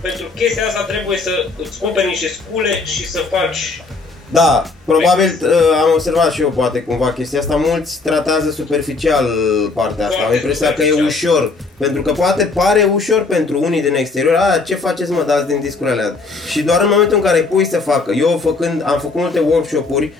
pentru chestia asta trebuie să îți cumperi niște scule și să faci Da, probabil uh, am observat și eu poate cumva chestia asta, mulți tratează superficial partea asta, am Foarte impresia că e superficial. ușor, pentru că poate pare ușor pentru unii din exterior, a, ce faceți mă, dați din discurile alea. Și doar în momentul în care îi pui să facă, eu făcând, am făcut multe workshop-uri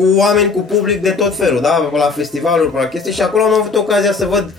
cu oameni, cu public de tot felul, da, pe la festivaluri, pe la chestii și acolo am avut ocazia să văd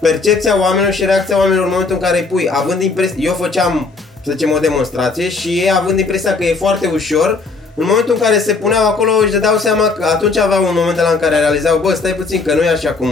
percepția oamenilor și reacția oamenilor în momentul în care îi pui, având impresia, eu făceam, să zicem, o demonstrație și ei având impresia că e foarte ușor, în momentul în care se puneau acolo își dădeau seama că atunci aveau un moment ăla în care realizau, bă, stai puțin că nu e așa cum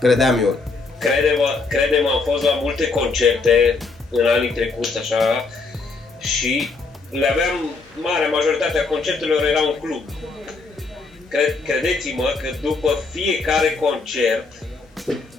credeam eu. Crede-mă, crede-mă, am fost la multe concerte în anii trecuți așa și le aveam, marea majoritatea concertelor era un club. Cred, credeți-mă că după fiecare concert,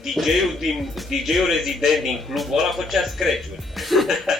DJ-ul, din, DJ-ul rezident din clubul ăla făcea scratch-uri.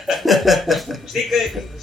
știi că,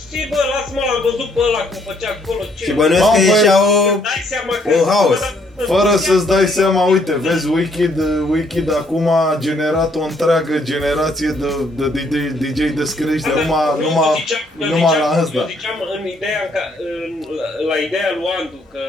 știi bă, lasă-mă, l-am văzut pe ăla cum făcea acolo, ce... Și bănuiesc că Mamă, ieșea o... Îți dai seama că... un haos. Bă, dar- Fără să-ți dai seama, uite, vezi, Wicked, Wicked acum a generat o întreagă generație de, de, de, de DJ de scratch, de numai, Eu numai, ziceam, eu numai ziceam, la Eu asta. ziceam în ideea, în ca, în, la, la ideea lui Andu că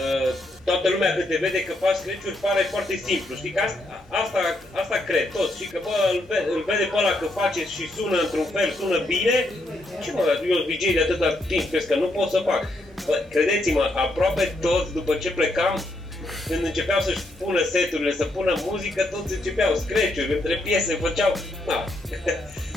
uh, toată lumea când te vede că faci scratch pare foarte simplu, știi că asta, asta, asta cred toți, și că bă, îl, ve- îl vede pe ăla că face și sună într-un fel, sună bine, ce mă, eu DJ de atâta timp, crezi că nu pot să fac. Bă, credeți-mă, aproape toți după ce plecam, când începeau să-și pună seturile, să pună muzică, toți începeau scratch-uri, între piese făceau... Na.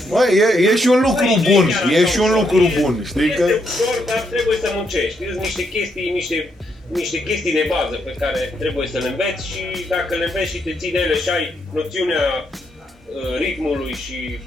Băi, e, e și un lucru Băi, bun, chiar e așa și un ușor. lucru E- bun, știi că... Este ușor, dar trebuie să muncești. Sunt niște chestii, niște, niște chestii de bază pe care trebuie să le înveți și dacă le înveți și te ții de ele și ai noțiunea uh, ritmului și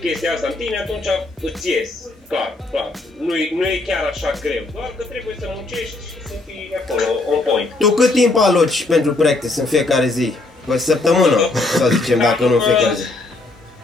chestia asta în tine, atunci îți ies. Clar, clar. Nu e, nu e chiar așa greu, doar că trebuie să muncești și să fii acolo, on point. Tu cât timp aloci pentru practice în fiecare zi? Pe săptămână, să zicem, dacă nu în fiecare zi.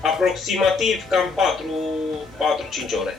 Aproximativ cam 4-5 ore.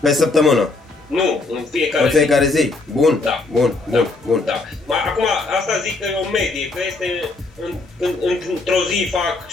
Pe săptămână, Nu, în fiecare în zi. fiecare zi. Bun, Da. bun, bun, bun. Da. Ma, acum, asta zic că e o medie, că este în, în, într-o zi fac 7-8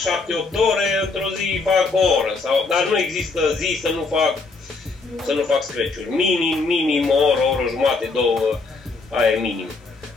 ore, într-o zi fac o oră, sau, dar nu există zi să nu fac să nu fac scratch Minim, minim o oră, o oră jumate, două, aia e minim.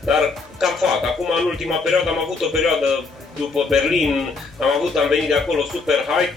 Dar cam fac. Acum, în ultima perioadă, am avut o perioadă după Berlin, am avut, am venit de acolo super hype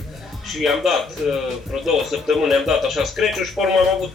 și am dat uh, vreo două săptămâni, am dat așa scratch și pe urmă am avut,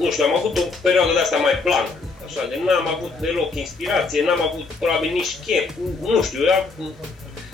nu știu, am avut o perioadă de asta mai plan, Așa, de n-am avut deloc inspirație, n-am avut probabil nici chef, nu știu, eu,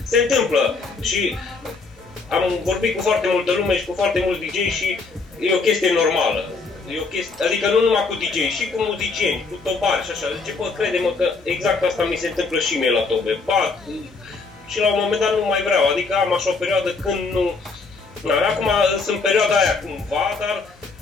se întâmplă și am vorbit cu foarte multă lume și cu foarte mulți DJ și e o chestie normală. E o chestie, adică nu numai cu DJ, și cu muzicieni, cu tobari și așa. Zice, bă, crede-mă că exact asta mi se întâmplă și mie la tobe. Bat, și la un moment dat nu mai vreau. Adică am așa o perioadă când nu... Na, acum sunt perioada aia cumva, dar uh,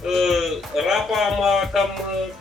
rapa m-a cam, uh,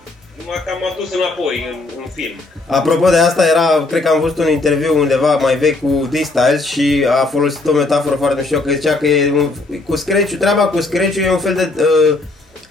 m-a cam adus înapoi în, în film. Apropo de asta, era, cred că am văzut un interviu undeva mai vechi cu D-Styles și a folosit o metaforă foarte mișto, că zicea că e un, cu screciu, treaba cu screciu e un fel de uh,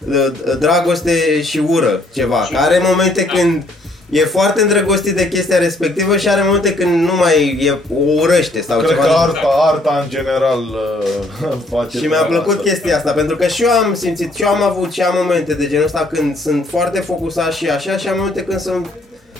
uh, dragoste și ură, ceva. Și- Care are momente da. când e foarte îndrăgostit de chestia respectivă și are momente când nu mai e, o urăște sau Cred ceva. că de- arta, arta în general uh, face Și mi-a treaba plăcut asta. chestia asta, pentru că și eu am simțit, și eu am avut și am momente de genul ăsta când sunt foarte focusat și așa, și am momente când sunt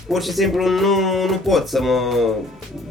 pur și simplu nu, nu pot să mă...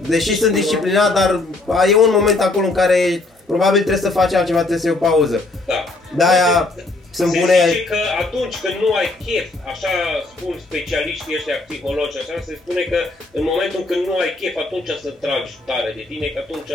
Deși sunt disciplinat, dar a, e un moment acolo în care probabil trebuie să faci altceva, trebuie să iei o pauză. Da. De-aia sunt se bune... zice că atunci când nu ai chef, așa spun specialiștii ăștia psihologi, așa se spune că în momentul când nu ai chef, atunci să tragi tare de tine, că atunci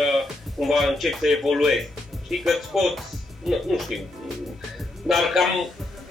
cumva începi să evoluezi. Știi că îți scoți, nu, nu știu, dar cam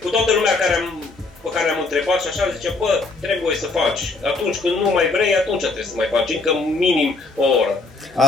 cu toată lumea care am, pe care am întrebat și așa zice, bă, trebuie să faci. Atunci când nu mai vrei, atunci trebuie să mai faci, încă minim o oră.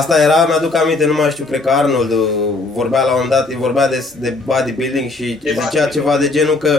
Asta era, mi-aduc aminte, nu mai știu, cred că Arnold uh, vorbea la un moment dat, vorbea de, de bodybuilding și De zicea bodybuilding. ceva de genul că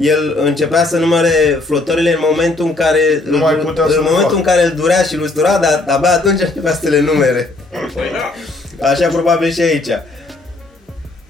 el începea să numere flotările în momentul în care Nu mai putea în să-l momentul facă. în care îl durea și îl ustura, dar abia atunci începea să le numere. Păi da, Așa probabil și aici.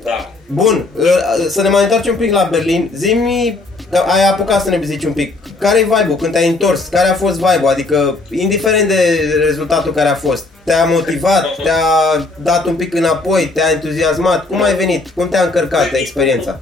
da. Bun, uh, să ne mai întoarcem un pic la Berlin. Zi-mi, că ai apucat să ne zici un pic, care e vibe-ul când te-ai întors? Care a fost vibe-ul? Adică, indiferent de rezultatul care a fost, te-a motivat, te-a dat un pic înapoi, te-a entuziasmat? Cum ai venit? Cum te-a încărcat experiența?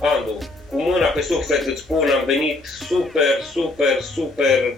Andu, cu mâna pe suflet îți spun, am venit super, super, super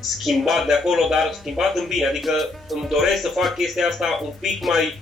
schimbat de acolo, dar schimbat în bine. Adică îmi doresc să fac chestia asta un pic mai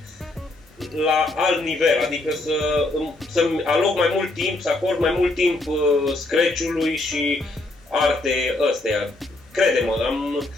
la alt nivel, adică să, îmi- să-mi aloc mai mult timp, să acord mai mult timp uh, scratch-ului și arte ăstea. Crede-mă, am,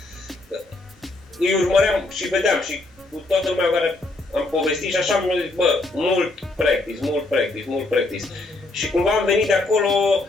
îi urmăream și vedeam și cu toată lumea care am povestit și așa mi-a zis, bă, mult practice, mult practice, mult practice. Și cumva am venit de acolo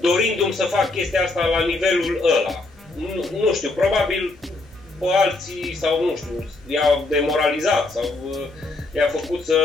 dorindu-mi să fac chestia asta la nivelul ăla. Nu, nu știu, probabil pe alții sau nu știu, i-au demoralizat sau uh, i-a făcut să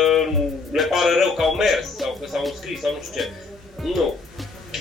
le pară rău că au mers sau că s-au înscris sau nu știu ce. Nu.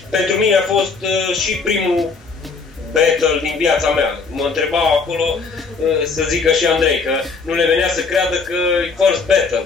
Pentru mine a fost uh, și primul battle din viața mea. Mă întrebau acolo uh, să zică și Andrei că nu le venea să creadă că e first battle.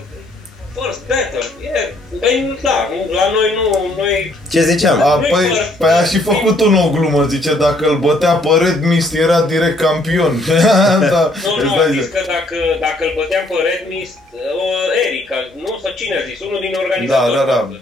First battle, e, băi, da, nu- la noi nu, noi Ce ziceam? A, Nu-i păi, fără- păi a și făcut un o glumă, zice, dacă îl bătea pe Red Mist, era direct campion. da, Nu, îți nu, dai a zis seama. că dacă, dacă îl băteam pe Red Mist, o, Eric, nu? Sau cine a zis? Unul din organizatori. Da, da, da.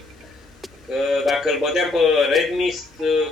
Că Dacă îl băteam pe Red Mist,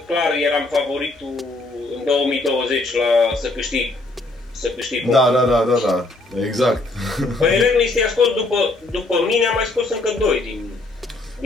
clar eram favoritul în 2020 la să câștig să câștig Da, da, da, da, da, exact. Păi Red Mist i-a scos după, după mine, am mai scos încă doi din, din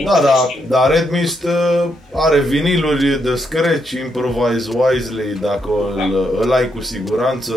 Da, câte da, știu. dar Red Mist uh, are viniluri de scratch, Improvise Wisely, dacă îl, îl ai cu siguranță,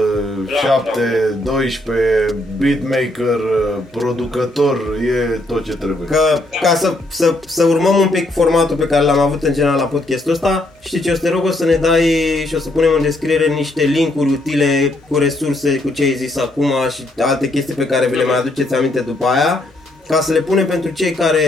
Da, 7, 12, beatmaker, uh, producător, e tot ce trebuie. Că, ca să, să, să urmăm un pic formatul pe care l-am avut în general la podcastul ăsta, știi ce, o să te rog o să ne dai și o să punem în descriere niște linkuri utile cu resurse, cu ce ai zis acum și alte chestii pe care vi le mai aduceți aminte după aia, ca să le punem pentru cei care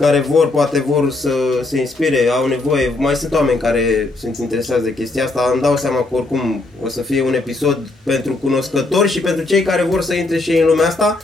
care vor, poate vor să se inspire, au nevoie, mai sunt oameni care sunt interesați de chestia asta, îmi dau seama că oricum o să fie un episod pentru cunoscători și pentru cei care vor să intre și ei în lumea asta,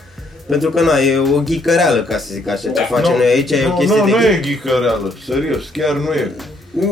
pentru că na, e o ghicăreală, ca să zic așa, ce Da. facem noi aici, e o nu, chestie nu, de nu ghic. e ghică reală, serios, chiar nu e.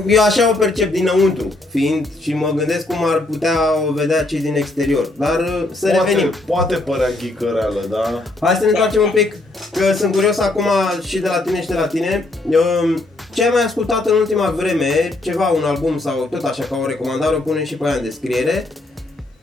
Eu așa o percep dinăuntru, fiind și mă gândesc cum ar putea o vedea cei din exterior, dar uh, să Poate, revenim. poate părea ghică reală, da? Hai să ne întoarcem un pic, că sunt curios acum și de la tine și de la tine. Um, Ce ai mai ascultat în ultima vreme, ceva, un album sau tot așa ca o recomandare, o punem și pe aia în descriere.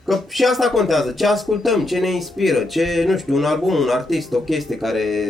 Că și asta contează, ce ascultăm, ce ne inspiră, ce, nu știu, un album, un artist, o chestie care...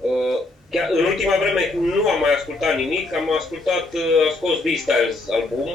Uh, chiar în ultima vreme nu am mai ascultat nimic, am ascultat, uh, a scos B-Styles album,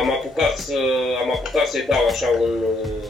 am apucat, să, am apucat să-i dau așa un, uh,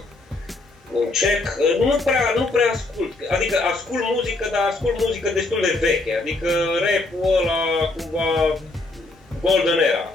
un check. Uh, nu prea, nu prea ascult, adică ascult muzică, dar ascult muzică destul de veche, adică rap-ul ăla cumva Golden Era.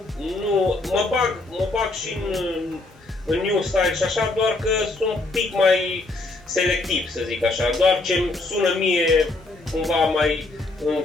Nu, mă bag, mă bag și în, în new style și așa, doar că sunt un pic mai selectiv, să zic așa, doar ce sună mie cumva mai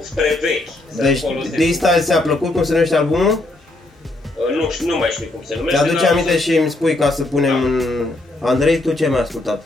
spre vechi. Deci, de Style ți-a plăcut cum se numește albumul? Uh, nu, nu mai știu cum se numește. Te-aduce aminte și îmi spui ca să punem... Da. Andrei, tu ce mai ai ascultat?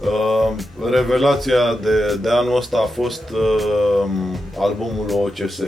Uh, revelația de, de anul ăsta a fost uh, albumul OCS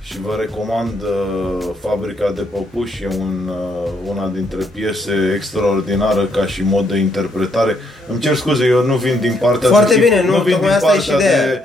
și vă recomand uh, Fabrica de Păpuși, e un, uh, una dintre piese extraordinară ca și mod de interpretare. Îmi cer scuze, eu nu vin din partea Foarte de, bine, nu, nu vin din asta partea de, de,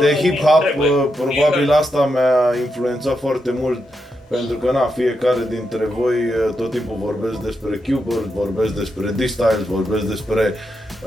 de hip-hop, uh, probabil asta mi-a influențat foarte mult pentru că, na, fiecare dintre voi uh, tot timpul vorbesc despre Cubert, vorbesc despre D-Styles, vorbesc despre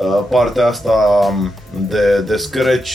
uh, partea asta um, de, de scratch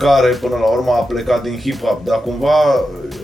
care până la urmă a plecat din hip-hop, dar cumva uh,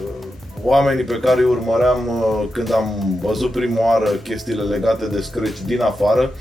oamenii pe care îi urmăream uh, când am văzut prima oară chestiile legate de scratch din afară,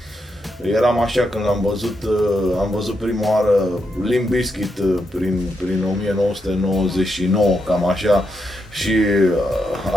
eram așa când am văzut, uh, am văzut prima oară Limp Bizkit prin, prin 1999, cam așa, și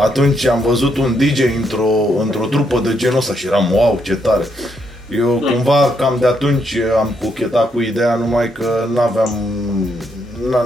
atunci am văzut un DJ într-o, într-o trupă de genul ăsta și eram wow, ce tare. Eu cumva cam de atunci am cochetat cu ideea numai că n-aveam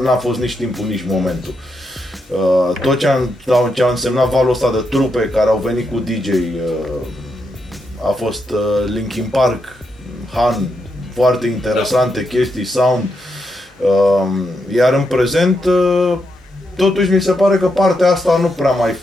n-a fost nici timpul, nici momentul. Uh, tot ce a, ce a însemnat valul ăsta de trupe care au venit cu DJ uh, a fost uh, Linkin Park, Han, foarte interesante chestii, sound. Uh, iar în prezent, uh, totuși mi se pare că partea asta nu prea mai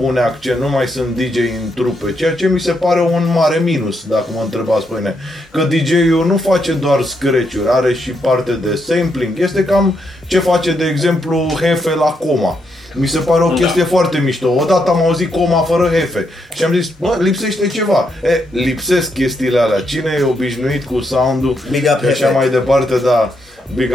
pune accent, nu mai sunt DJ în trupe, ceea ce mi se pare un mare minus, dacă mă întrebați pe mine. Că DJ-ul nu face doar scratch are și parte de sampling. Este cam ce face, de exemplu, Hefe la Coma. Mi se pare o da. chestie da. foarte mișto. Odată am auzit coma fără hefe și am zis, bă, lipsește ceva. E, lipsesc chestiile alea. Cine e obișnuit cu sound-ul Big up și așa hefe. mai departe, da, big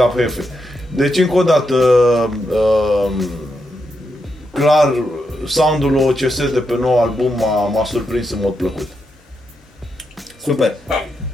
up hefe. Deci, încă o dată, uh, uh, clar, soundul OCS de pe nou album m-a, m-a surprins în mod plăcut. Super.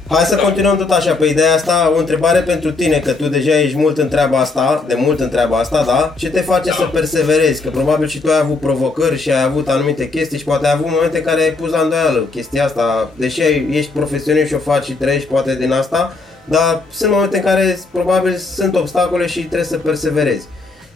Hai să continuăm tot așa, pe ideea asta, o întrebare pentru tine, că tu deja ești mult în treaba asta, de mult în treaba asta, da? Ce te face da. să perseverezi? Că probabil și tu ai avut provocări și ai avut anumite chestii și poate ai avut momente în care ai pus la îndoială chestia asta, deși ești profesionist și o faci și trăiești poate din asta, dar sunt momente în care probabil sunt obstacole și trebuie să perseverezi.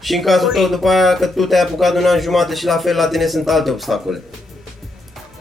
Și în cazul tău, după aia, că tu te-ai apucat de un an jumate și la fel la tine sunt alte obstacole.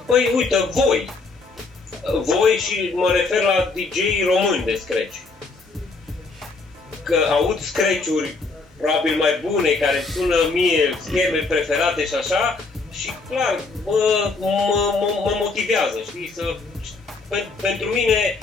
Păi uite, voi. Voi și mă refer la dj români de scratch. Că aud scratch-uri probabil mai bune, care sună mie scheme preferate și așa, și clar, mă, mă, mă, mă motivează, știi, să, pentru mine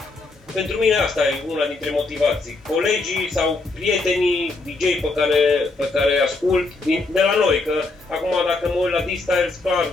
pentru mine asta e una dintre motivații. Colegii sau prietenii DJ pe care, pe care ascult din, de la noi, că acum dacă mă uit la D-Styles, clar,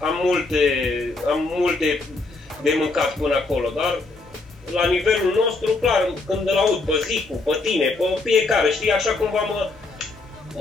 am multe, am multe de mâncat până acolo, dar la nivelul nostru, clar, când îl aud pe Zicu, pe tine, pe fiecare, știi, așa cumva mă,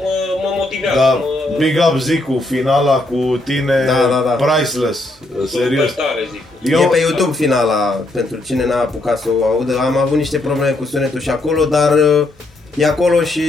mă, mă motivează. Da, mă... big up Zicu, finala cu tine, Da, da, da. priceless, serios. Super tare, zic. Eu... E pe YouTube finala, pentru cine n-a apucat să o audă. Am avut niște probleme cu sunetul și acolo, dar uh, e acolo și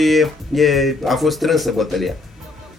e, a fost strânsă bătălia.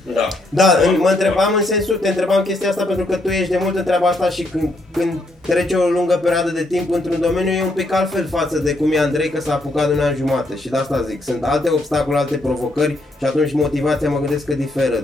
Da. Da, în, mă întrebam în sensul, te întrebam chestia asta pentru că tu ești de mult în treaba asta și când, când trece o lungă perioadă de timp într-un domeniu e un pic altfel față de cum e Andrei că s-a apucat de un an jumate și de asta zic, sunt alte obstacole, alte provocări și atunci motivația mă gândesc că diferă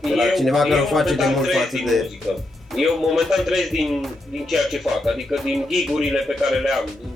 de la Eu- cineva care eu o face de momentan mult trăiesc față din de... Muzică. Eu momentan trăiesc din, din ceea ce fac, adică din gigurile pe care le am, din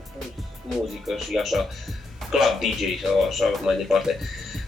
muzică și așa, club DJ sau așa mai departe.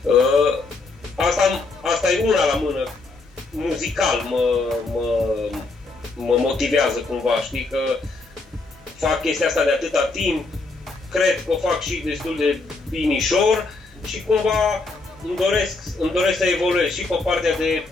Uh, asta, asta e una la mână, muzical mă, mă, mă motivează cumva, știi că fac chestia asta de atâta timp, cred că o fac și destul de binișor și cumva îmi doresc, îmi doresc să evoluez și pe partea de,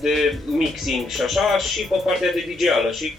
de mixing și așa și pe partea de DJ-ală și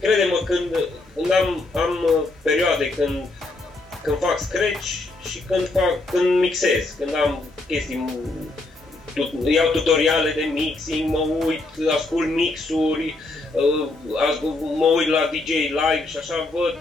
crede-mă când, când am, am uh, perioade când, când fac scratch și când, fac, când mixez, când am chestii tu- iau tutoriale de mixing, mă uit, ascult mixuri, uh, ascult, mă uit la DJ live și așa văd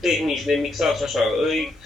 tehnici de mixat și așa. Îi,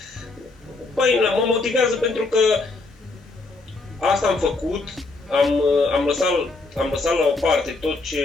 păi, mă motivează pentru că asta am făcut, am, uh, am, lăsat, am lăsat la o parte tot ce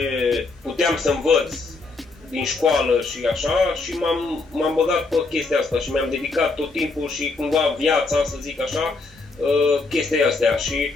puteam să învăț din școală și așa și m-am, m-am băgat pe chestia asta și mi-am dedicat tot timpul și cumva viața, să zic așa, uh, chestia astea și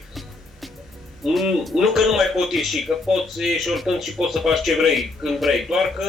nu, nu că nu mai pot ieși, că poți ieși oricând și poți să faci ce vrei, când vrei, doar că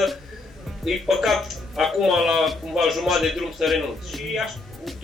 e păcat acum la cumva jumătate de drum să renunț și aș,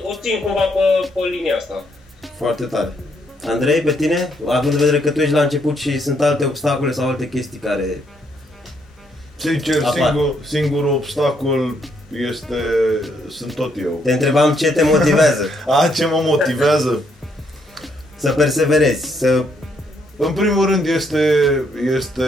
o țin cumva pe, pe linia asta. Foarte tare. Andrei, pe tine, având în vedere că tu ești la început și sunt alte obstacole sau alte chestii care... Sincer, Apar. singur, singurul obstacol este, sunt tot eu. Te întrebam ce te motivează A, ce mă motivează? să perseverezi, să... În primul rând este, este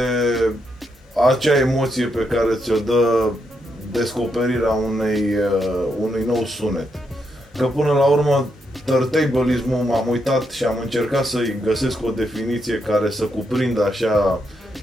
acea emoție pe care ți-o dă descoperirea unei, uh, unui nou sunet. Că până la urmă turntablismul m-am uitat și am încercat să-i găsesc o definiție care să cuprindă așa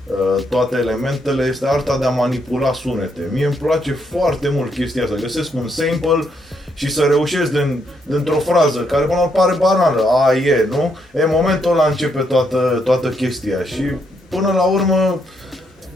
uh, toate elementele, este arta de a manipula sunete. Mie îmi place foarte mult chestia asta. Găsesc un sample și să reușesc din, dintr-o frază care până la urmă pare banală, a, e, nu? E în momentul ăla începe toată, toată chestia și până la urmă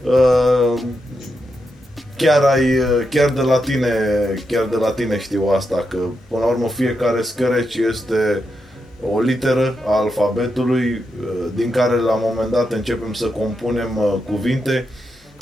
uh, chiar ai, chiar de la tine, chiar de la tine știu asta, că până la urmă fiecare scăreci este o literă a alfabetului uh, din care la un moment dat începem să compunem uh, cuvinte,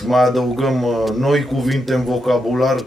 mai adăugăm uh, noi cuvinte în vocabular,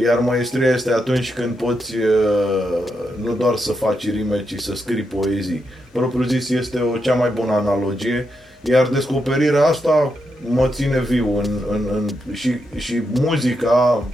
iar maestria este atunci când poți uh, nu doar să faci rime, ci să scrii poezii. Propriu zis este o cea mai bună analogie, iar descoperirea asta mă ține viu în, în, în, și, și muzica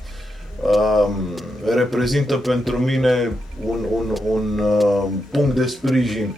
um, reprezintă pentru mine un, un, un uh, punct de sprijin.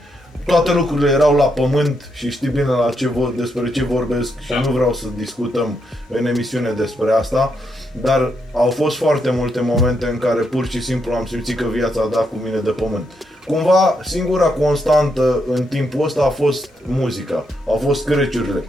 Toate lucrurile erau la pământ și știi bine la ce vor, despre ce vorbesc și Da. nu vreau să discutăm în emisiune despre asta, dar au fost foarte multe momente în care pur și simplu am simțit că viața a dat cu mine de pământ. Cumva, singura constantă în timpul ăsta a fost muzica, au fost creciurile.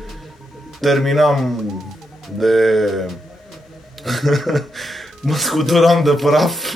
Terminam de... mă scuturam de praf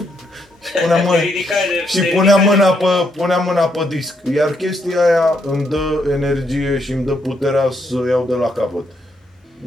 și puneam, mâna, Te ridicai de- și te puneam ridicai mâna, de- pe, puneam mâna pe disc. Iar chestia aia îmi dă energie și îmi dă puterea să iau de la capăt.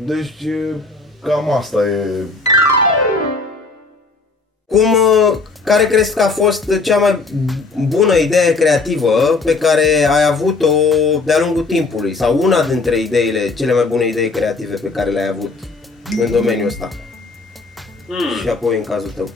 Deci, e, cam asta e care crezi că a fost cea mai bună idee creativă pe care ai avut-o de-a lungul timpului? Sau una dintre ideile, cele mai bune idei creative pe care le-ai avut în domeniul ăsta? Hmm. Și apoi în cazul tău.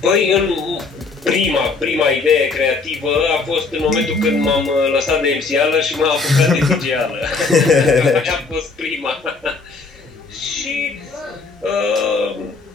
Păi, în prima, prima idee creativă a fost în momentul când m-am uh, lăsat de MC-ală și m-am apucat de DJ-ală. Aia a fost prima. și uh, că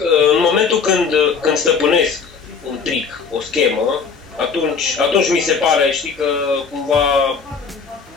în momentul când, când stăpânesc un trick, o schemă, atunci, atunci mi se pare, știi, că cumva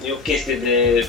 e o chestie de...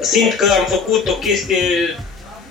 Simt că am făcut o chestie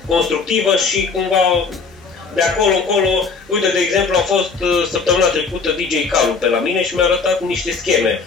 constructivă și cumva de acolo încolo, uite, de exemplu, a fost uh, săptămâna trecută DJ Calu pe la mine și mi-a arătat niște scheme.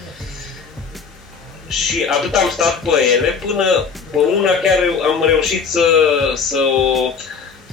Și atât am stat pe ele până pe una chiar am reușit să, să, o,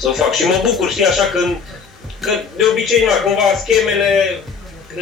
să o fac. Și mă bucur, știi, așa când, că de obicei, na, cumva schemele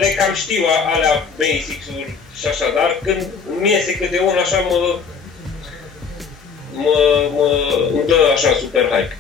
le cam știu a- alea basics-uri și așa, dar când mi iese câte una așa mă, mă, mă, îmi dă așa super hype.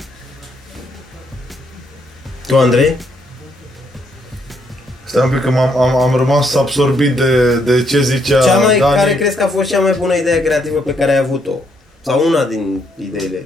Tu, Andrei? Stai un pic că m-am, am, am rămas absorbit de, de ce zicea Cea mai, Dani. care crezi că a fost cea mai bună idee creativă pe care ai avut-o? Sau una din ideile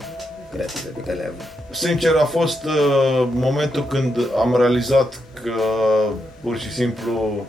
creative pe care le-ai avut? Sincer, a fost uh, momentul când am realizat că pur și simplu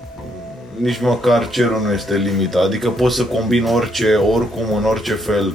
nici măcar cerul nu este limita. Adică pot să combin orice, oricum, în orice fel.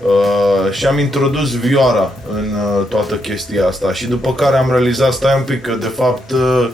Uh, și am introdus vioara în uh, toată chestia asta și după care am realizat, stai un pic, că de fapt uh,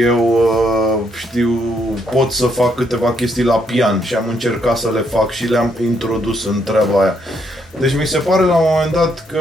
eu uh, știu, pot să fac câteva chestii la pian și am încercat să le fac și le-am introdus în treaba aia. Deci mi se pare la un moment dat că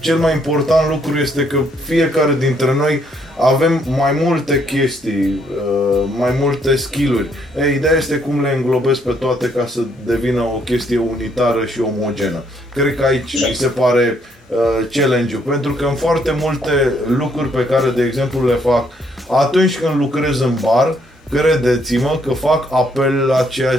cel mai important lucru este că fiecare dintre noi avem mai multe chestii, uh, mai multe skill-uri. Ei, ideea este cum le înglobesc pe toate ca să devină o chestie unitară și omogenă. Cred că aici mi se pare uh, challenge-ul, pentru că în foarte multe lucruri pe care, de exemplu, le fac atunci când lucrez în bar, credeți-mă că fac apel la ceea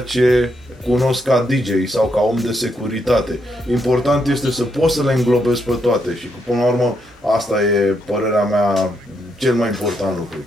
ce cunosc ca DJ sau ca om de securitate. Important este să poți să le înglobezi pe toate și până la urmă asta e părerea mea cel mai important lucru.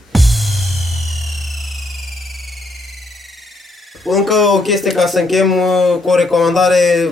Încă o chestie ca să închem uh, cu o recomandare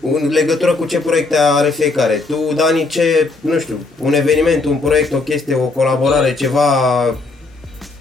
în legătură cu ce proiecte are fiecare. Tu, Dani, ce, nu știu, un eveniment, un proiect, o chestie, o colaborare, ceva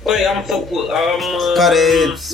Păi am făcut, am... care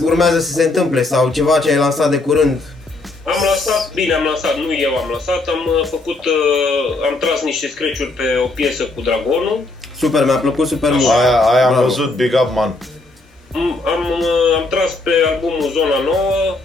urmează să se întâmple sau ceva ce ai lansat de curând? Am lansat, bine am lansat, nu eu am lansat, am uh, făcut, uh, am tras niște scratch pe o piesă cu Dragonul. Super, mi-a plăcut super mult. Aia, aia am Bravo. văzut, big up man. Am, am, uh, am tras pe albumul Zona Nouă,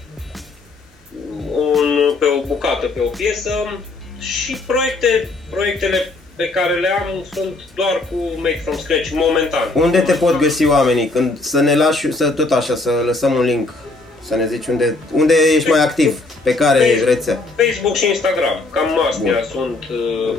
un, pe o bucată, pe o piesă și proiecte, proiectele pe care le am sunt doar cu Make From Scratch momentan. Unde te pot găsi oamenii? Când să ne lași, să tot așa, să lăsăm un link, să ne zici unde, unde ești mai activ, pe care Facebook. rețea. Facebook și Instagram, cam astea Bun. sunt, uh,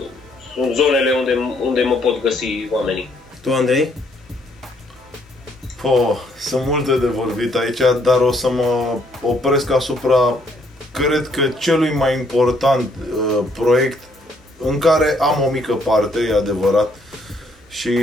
sunt zonele unde, unde mă pot găsi oamenii. Tu, Andrei? Oh, sunt multe de vorbit aici, dar o să mă opresc asupra, cred că celui mai important uh, proiect în care am o mică parte, e adevărat, și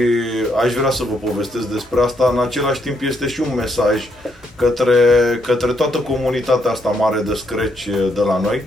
aș vrea să vă povestesc despre asta. În același timp este și un mesaj către, către toată comunitatea asta mare de scratch de la noi.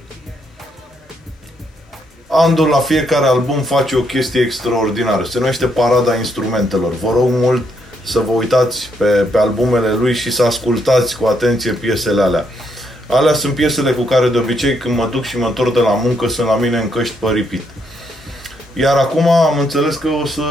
Andul la fiecare album face o chestie extraordinară. Se numește Parada Instrumentelor. Vă rog mult să vă uitați pe, pe albumele lui și să ascultați cu atenție piesele alea. Alea sunt piesele cu care de obicei când mă duc și mă întorc de la muncă sunt la mine în căști pe repeat. Iar acum am înțeles că o să...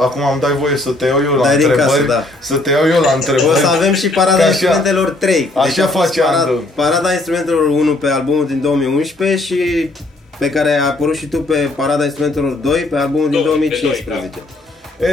Acum am dai voie să te iau eu la Dai din întrebări. casă, da. Să te iau eu la întrebări. O să avem și Că Parada așa- Instrumentelor 3. așa a fost face parada, Andu. parada Instrumentelor 1 pe albumul din 2011 și pe care ai apărut și tu pe Parada Instrumentelor 2 pe albumul din Doi, pe 2015.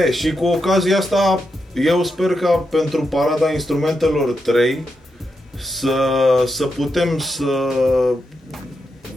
E, și cu ocazia asta, eu sper ca pentru Parada Instrumentelor 3 să, să putem să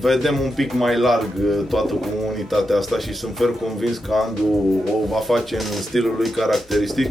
vedem un pic mai larg uh, toată comunitatea asta și sunt fer convins că Andu o va face în stilul lui caracteristic.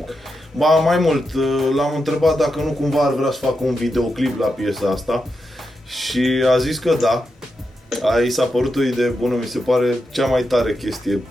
Ba, mai mult, uh, l-am întrebat dacă nu cumva ar vrea să facă un videoclip la piesa asta și a zis că da. A, i s-a părut o idee bună, mi se pare cea mai tare chestie.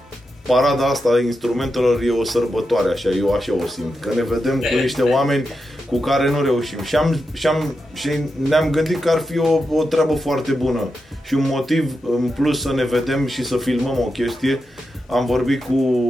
Parada asta a instrumentelor e o sărbătoare, așa, eu așa o simt. Că ne vedem cu niște oameni cu care nu reușim. Și, am, și, am, și ne-am gândit că ar fi o, o treabă foarte bună și un motiv în plus să ne vedem și să filmăm o chestie. Am vorbit cu,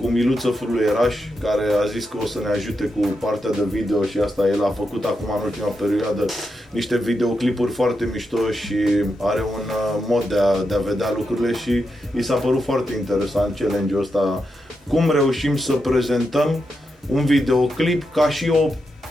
cu Miluță Fruieraș, care a zis că o să ne ajute cu partea de video și asta el a făcut acum în ultima perioadă niște videoclipuri foarte mișto și are un uh, mod de a, de a vedea lucrurile și i s-a părut foarte interesant challenge-ul ăsta. Cum reușim să prezentăm un videoclip ca și o,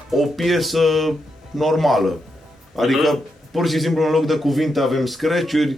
o piesă normală. Adică pur și simplu în loc de cuvinte avem scratch-uri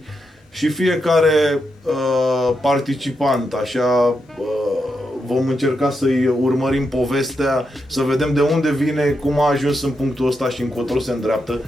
și fiecare uh, participant așa uh, vom încerca să-i urmărim povestea, să vedem de unde vine, cum a ajuns în punctul ăsta și încotro se îndreaptă.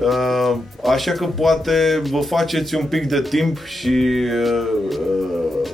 Uh, așa că poate vă faceți un pic de timp și uh, uh,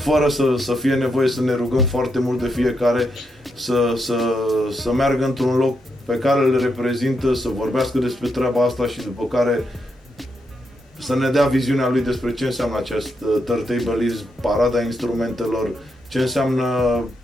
fără să, să fie nevoie să ne rugăm foarte mult de fiecare să, să, să meargă într-un loc pe care îl reprezintă, să vorbească despre treaba asta și după care să ne dea viziunea lui despre ce înseamnă acest uh, turntablism, parada instrumentelor, ce înseamnă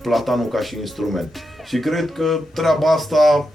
platanul ca și instrument. Și cred că treaba asta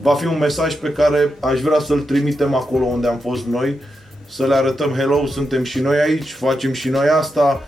va fi un mesaj pe care aș vrea să-l trimitem acolo unde am fost noi, să le arătăm hello, suntem și noi aici, facem și noi asta,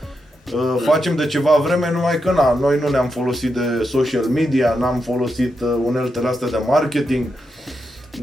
uh, facem de ceva vreme, numai că na, noi nu ne-am folosit de social media, n-am folosit uh, uneltele astea de marketing,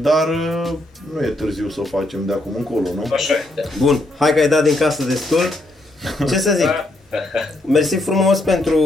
dar uh, nu e târziu să o facem de acum încolo, nu? Așa e. Bun, hai că ai dat din casă destul. Ce să zic? Da. Mersi frumos pentru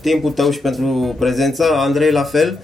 timpul tău și pentru prezența. Andrei, la fel.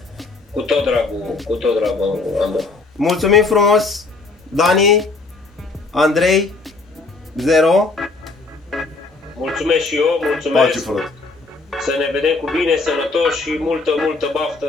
Cu tot dragul, cu tot dragul, Andu. Mulțumim frumos, Dani, Andrei, Zero. Mulțumesc și eu, mulțumesc. Pace, frate! să ne vedem cu bine, sănătoși și multă, multă baftă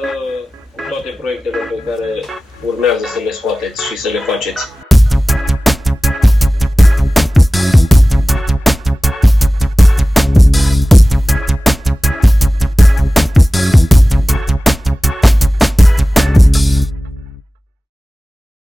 cu toate proiectele pe care urmează să le scoateți și să le faceți.